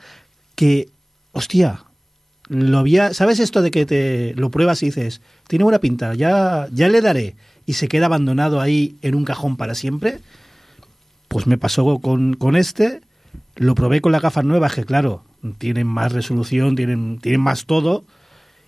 que, hostia, lo había... ¿Sabes esto de que te lo pruebas y dices, tiene buena pinta, ya, ya le daré? Y se queda abandonado ahí en un cajón para siempre. Pues me pasó con, con este. Lo probé con las gafas nuevas, que claro, tienen más resolución, tienen, tienen más todo.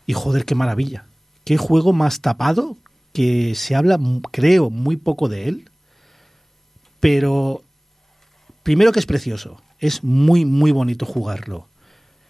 Y joder, qué maravilla. Qué juego más tapado, que se habla, creo, muy poco de él. Pero, primero que es precioso, es muy, muy bonito jugarlo.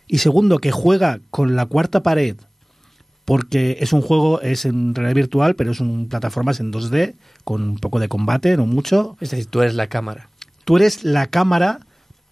Y segundo, que juega con la cuarta pared, porque es un juego, es en realidad virtual, pero es un plataformas en 2D, con un poco de combate, no mucho Es decir, tú eres la cámara. tú eres la cámara,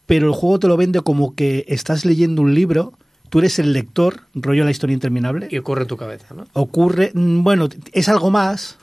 pero el juego te lo vende como que estás leyendo un libro, tú eres el lector, rollo la historia interminable. Y ocurre en tu cabeza, ¿no? Ocurre, mm, bueno, es algo más.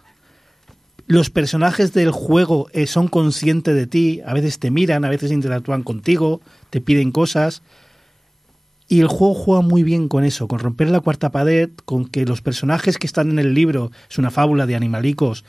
Los personajes del juego eh, son conscientes de ti, a veces te miran, a veces interactúan contigo, te piden cosas. Y el juego juega muy bien con eso, con romper la cuarta pared, con que los personajes que están en el libro, es una fábula de animalicos,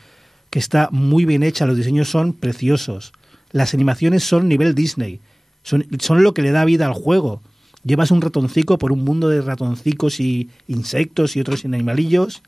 que está muy bien hecha, los diseños son preciosos. Las animaciones son nivel Disney, son, son lo que le da vida al juego. Llevas un ratoncico por un mundo de ratoncicos y insectos y otros animalillos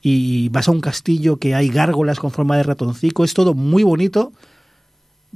y vas a un castillo que hay gárgolas con forma de ratoncico. Es todo muy bonito,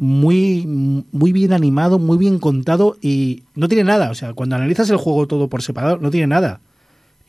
muy, muy bien animado, muy bien contado y no tiene nada. O sea, cuando analizas el juego todo por separado, no tiene nada.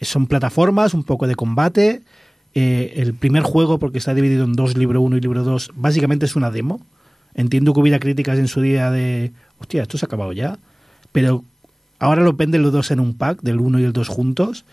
Son plataformas, un poco de combate. Eh, el primer juego, porque está dividido en dos, libro 1 y libro 2, básicamente es una demo. Entiendo que hubiera críticas en su día de, hostia, esto se ha acabado ya. Pero ahora lo venden los dos en un pack, del 1 y el 2 juntos.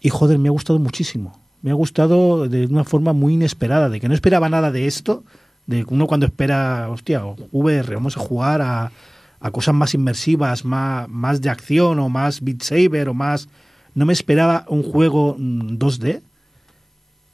Y joder, me ha gustado muchísimo. Me ha gustado de una forma muy inesperada, de que no esperaba nada de esto, de uno cuando espera, hostia, VR, vamos a jugar a, a cosas más inmersivas, más, más de acción o más Beat Saber o más... No me esperaba un juego mm, 2D,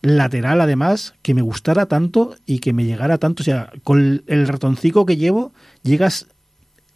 lateral además, que me gustara tanto y que me llegara tanto. O sea, con el ratoncico que llevo, llegas,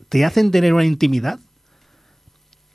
te hacen tener una intimidad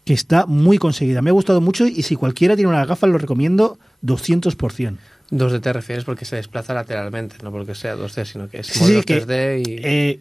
que está muy conseguida. Me ha gustado mucho y si cualquiera tiene una gafas lo recomiendo 200%. 2D te refieres porque se desplaza lateralmente, no porque sea 2D, sino que es Sí, que, 3D y... eh,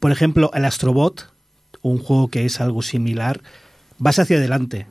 por ejemplo, el Astrobot, un juego que es algo similar, vas hacia adelante.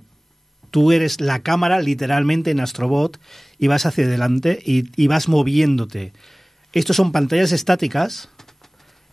Tú eres la cámara literalmente en Astrobot y vas hacia adelante y, y vas moviéndote. Estos son pantallas estáticas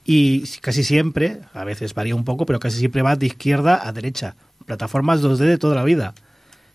y casi siempre, a veces varía un poco, pero casi siempre vas de izquierda a derecha. Plataformas 2D de toda la vida.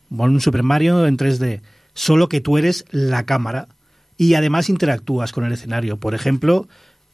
Bueno, un Super Mario en 3D. Solo que tú eres la cámara y además interactúas con el escenario. Por ejemplo,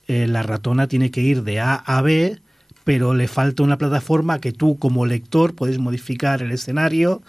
eh, la ratona tiene que ir de A a B, pero le falta una plataforma que tú como lector puedes modificar el escenario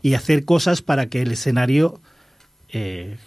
y hacer cosas para que el escenario eh,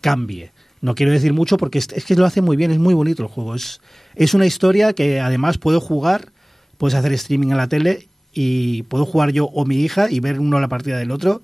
cambie. No quiero decir mucho porque es, que lo hace muy bien, es muy bonito el juego. Es, es una historia que además puedo jugar, puedes hacer streaming en la tele y puedo jugar yo o mi hija y ver uno la partida del otro.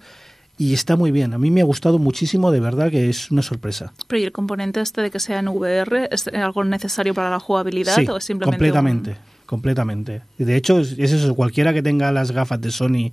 Y está muy bien. A mí me ha gustado muchísimo, de verdad que es una sorpresa. Pero ¿y el componente este de que sea en VR es algo necesario para la jugabilidad Sí, o es simplemente completamente, un- completamente. Y De hecho, es es eso, cualquiera que tenga las gafas de Sony,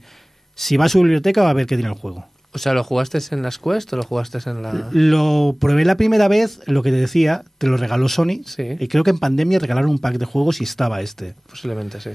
si va a su biblioteca va a ver que tiene el juego. O sea, ¿lo jugaste en las Quest o lo jugaste en la...? Lo probé la primera vez, lo que te decía, te lo regaló Sony. Sí. Y creo que en pandemia regalaron un pack de juegos y estaba este. Posiblemente, sí.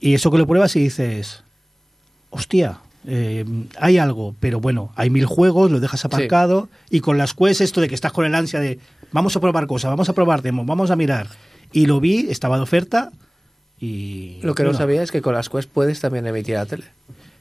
Y eso que lo pruebas y dices, hostia, eh, hay algo, pero bueno, hay mil juegos, lo dejas aparcado y con las quests esto de que estás con el ansia de vamos a probar cosas, vamos a probar demos, vamos a mirar. Y lo vi, estaba de oferta y... Lo que no sabía es que con las Quest puedes también emitir a la tele.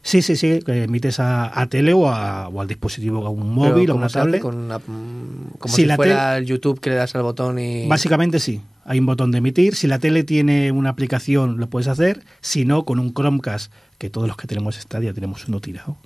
Sí, sí, sí, que emites a, a tele o, a- o al dispositivo, a un móvil ¿cómo una tablet. Con una- como Si si la fuera el YouTube que le das al botón y... Básicamente sí, hay un botón de emitir. Si la tele tiene una aplicación, lo puedes hacer. Si no, con un Chromecast, que todos los que tenemos Stadia tenemos uno tirado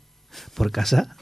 por casa,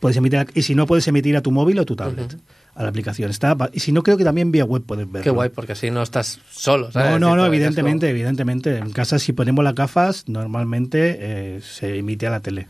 puedes emitir. Y si no, puedes emitir a tu móvil o tu tablet. A la aplicación. Está, y si no, creo que también vía web puedes verlo. Qué guay, porque así no estás solo, ¿sabes? No, no, no, evidentemente, evidentemente. En casa, si ponemos las gafas, normalmente eh, se emite a la tele.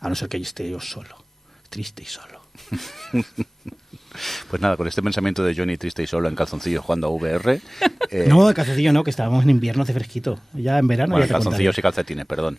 A no ser que yo esté yo solo. Triste y solo. Pues nada, con este pensamiento de Johnny triste y solo en calzoncillo jugando a VR. eh, No, de calzoncillo no, que estábamos en invierno, hace fresquito. Ya en verano bueno, ya te calzoncillos y calcetines, perdón.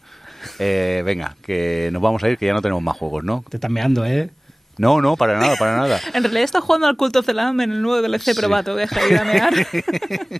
Eh, venga, que nos vamos a ir, que ya no tenemos más juegos, ¿no? Te están meando, ¿eh? No, no, para nada, para nada. En realidad está jugando al Cult of the Lamb en el nuevo DLC, Sí. pero va, te deja ir a mear.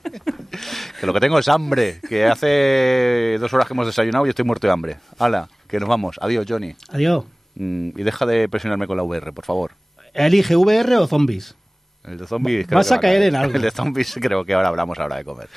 Que lo que tengo es hambre, que hace dos horas que hemos desayunado y estoy muerto de hambre. Hala, que nos vamos. Adiós, Johnny. Adiós. Mm, y deja de presionarme con la VR, por favor. Elige VR o zombies. El de zombies. creo Vas que a va caer en algo. El de zombies creo que ahora hablamos ahora de comer.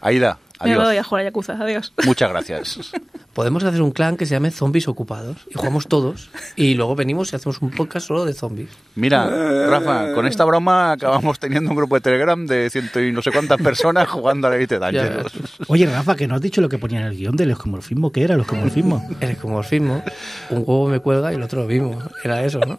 Aida, Me voy a adiós. jugar a Yakuza, adiós. Muchas gracias. Podemos hacer un clan que se llame Zombies Ocupados y jugamos todos y luego venimos y hacemos un podcast solo de zombies. Mira, Rafa, con esta broma acabamos teniendo un grupo de Telegram de ciento y no sé cuántas personas jugando a la Elite Dangerous. Oye, Rafa, que no has dicho lo que ponía en el guion del escomorfismo. ¿Qué era el escomorfismo? El escomorfismo, un huevo me cuelga y el otro lo mismo. Era eso, ¿no?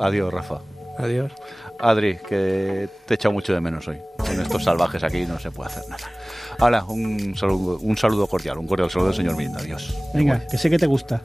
Adiós, Rafa. Adiós. Adri, que te he echado mucho de menos hoy. Con estos salvajes aquí no se puede hacer nada. Hola, un saludo, un saludo cordial, un cordial saludo del señor Mirinda. Adiós. Venga, que sé que te gusta.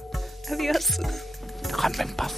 Adiós. Dejadme en paz.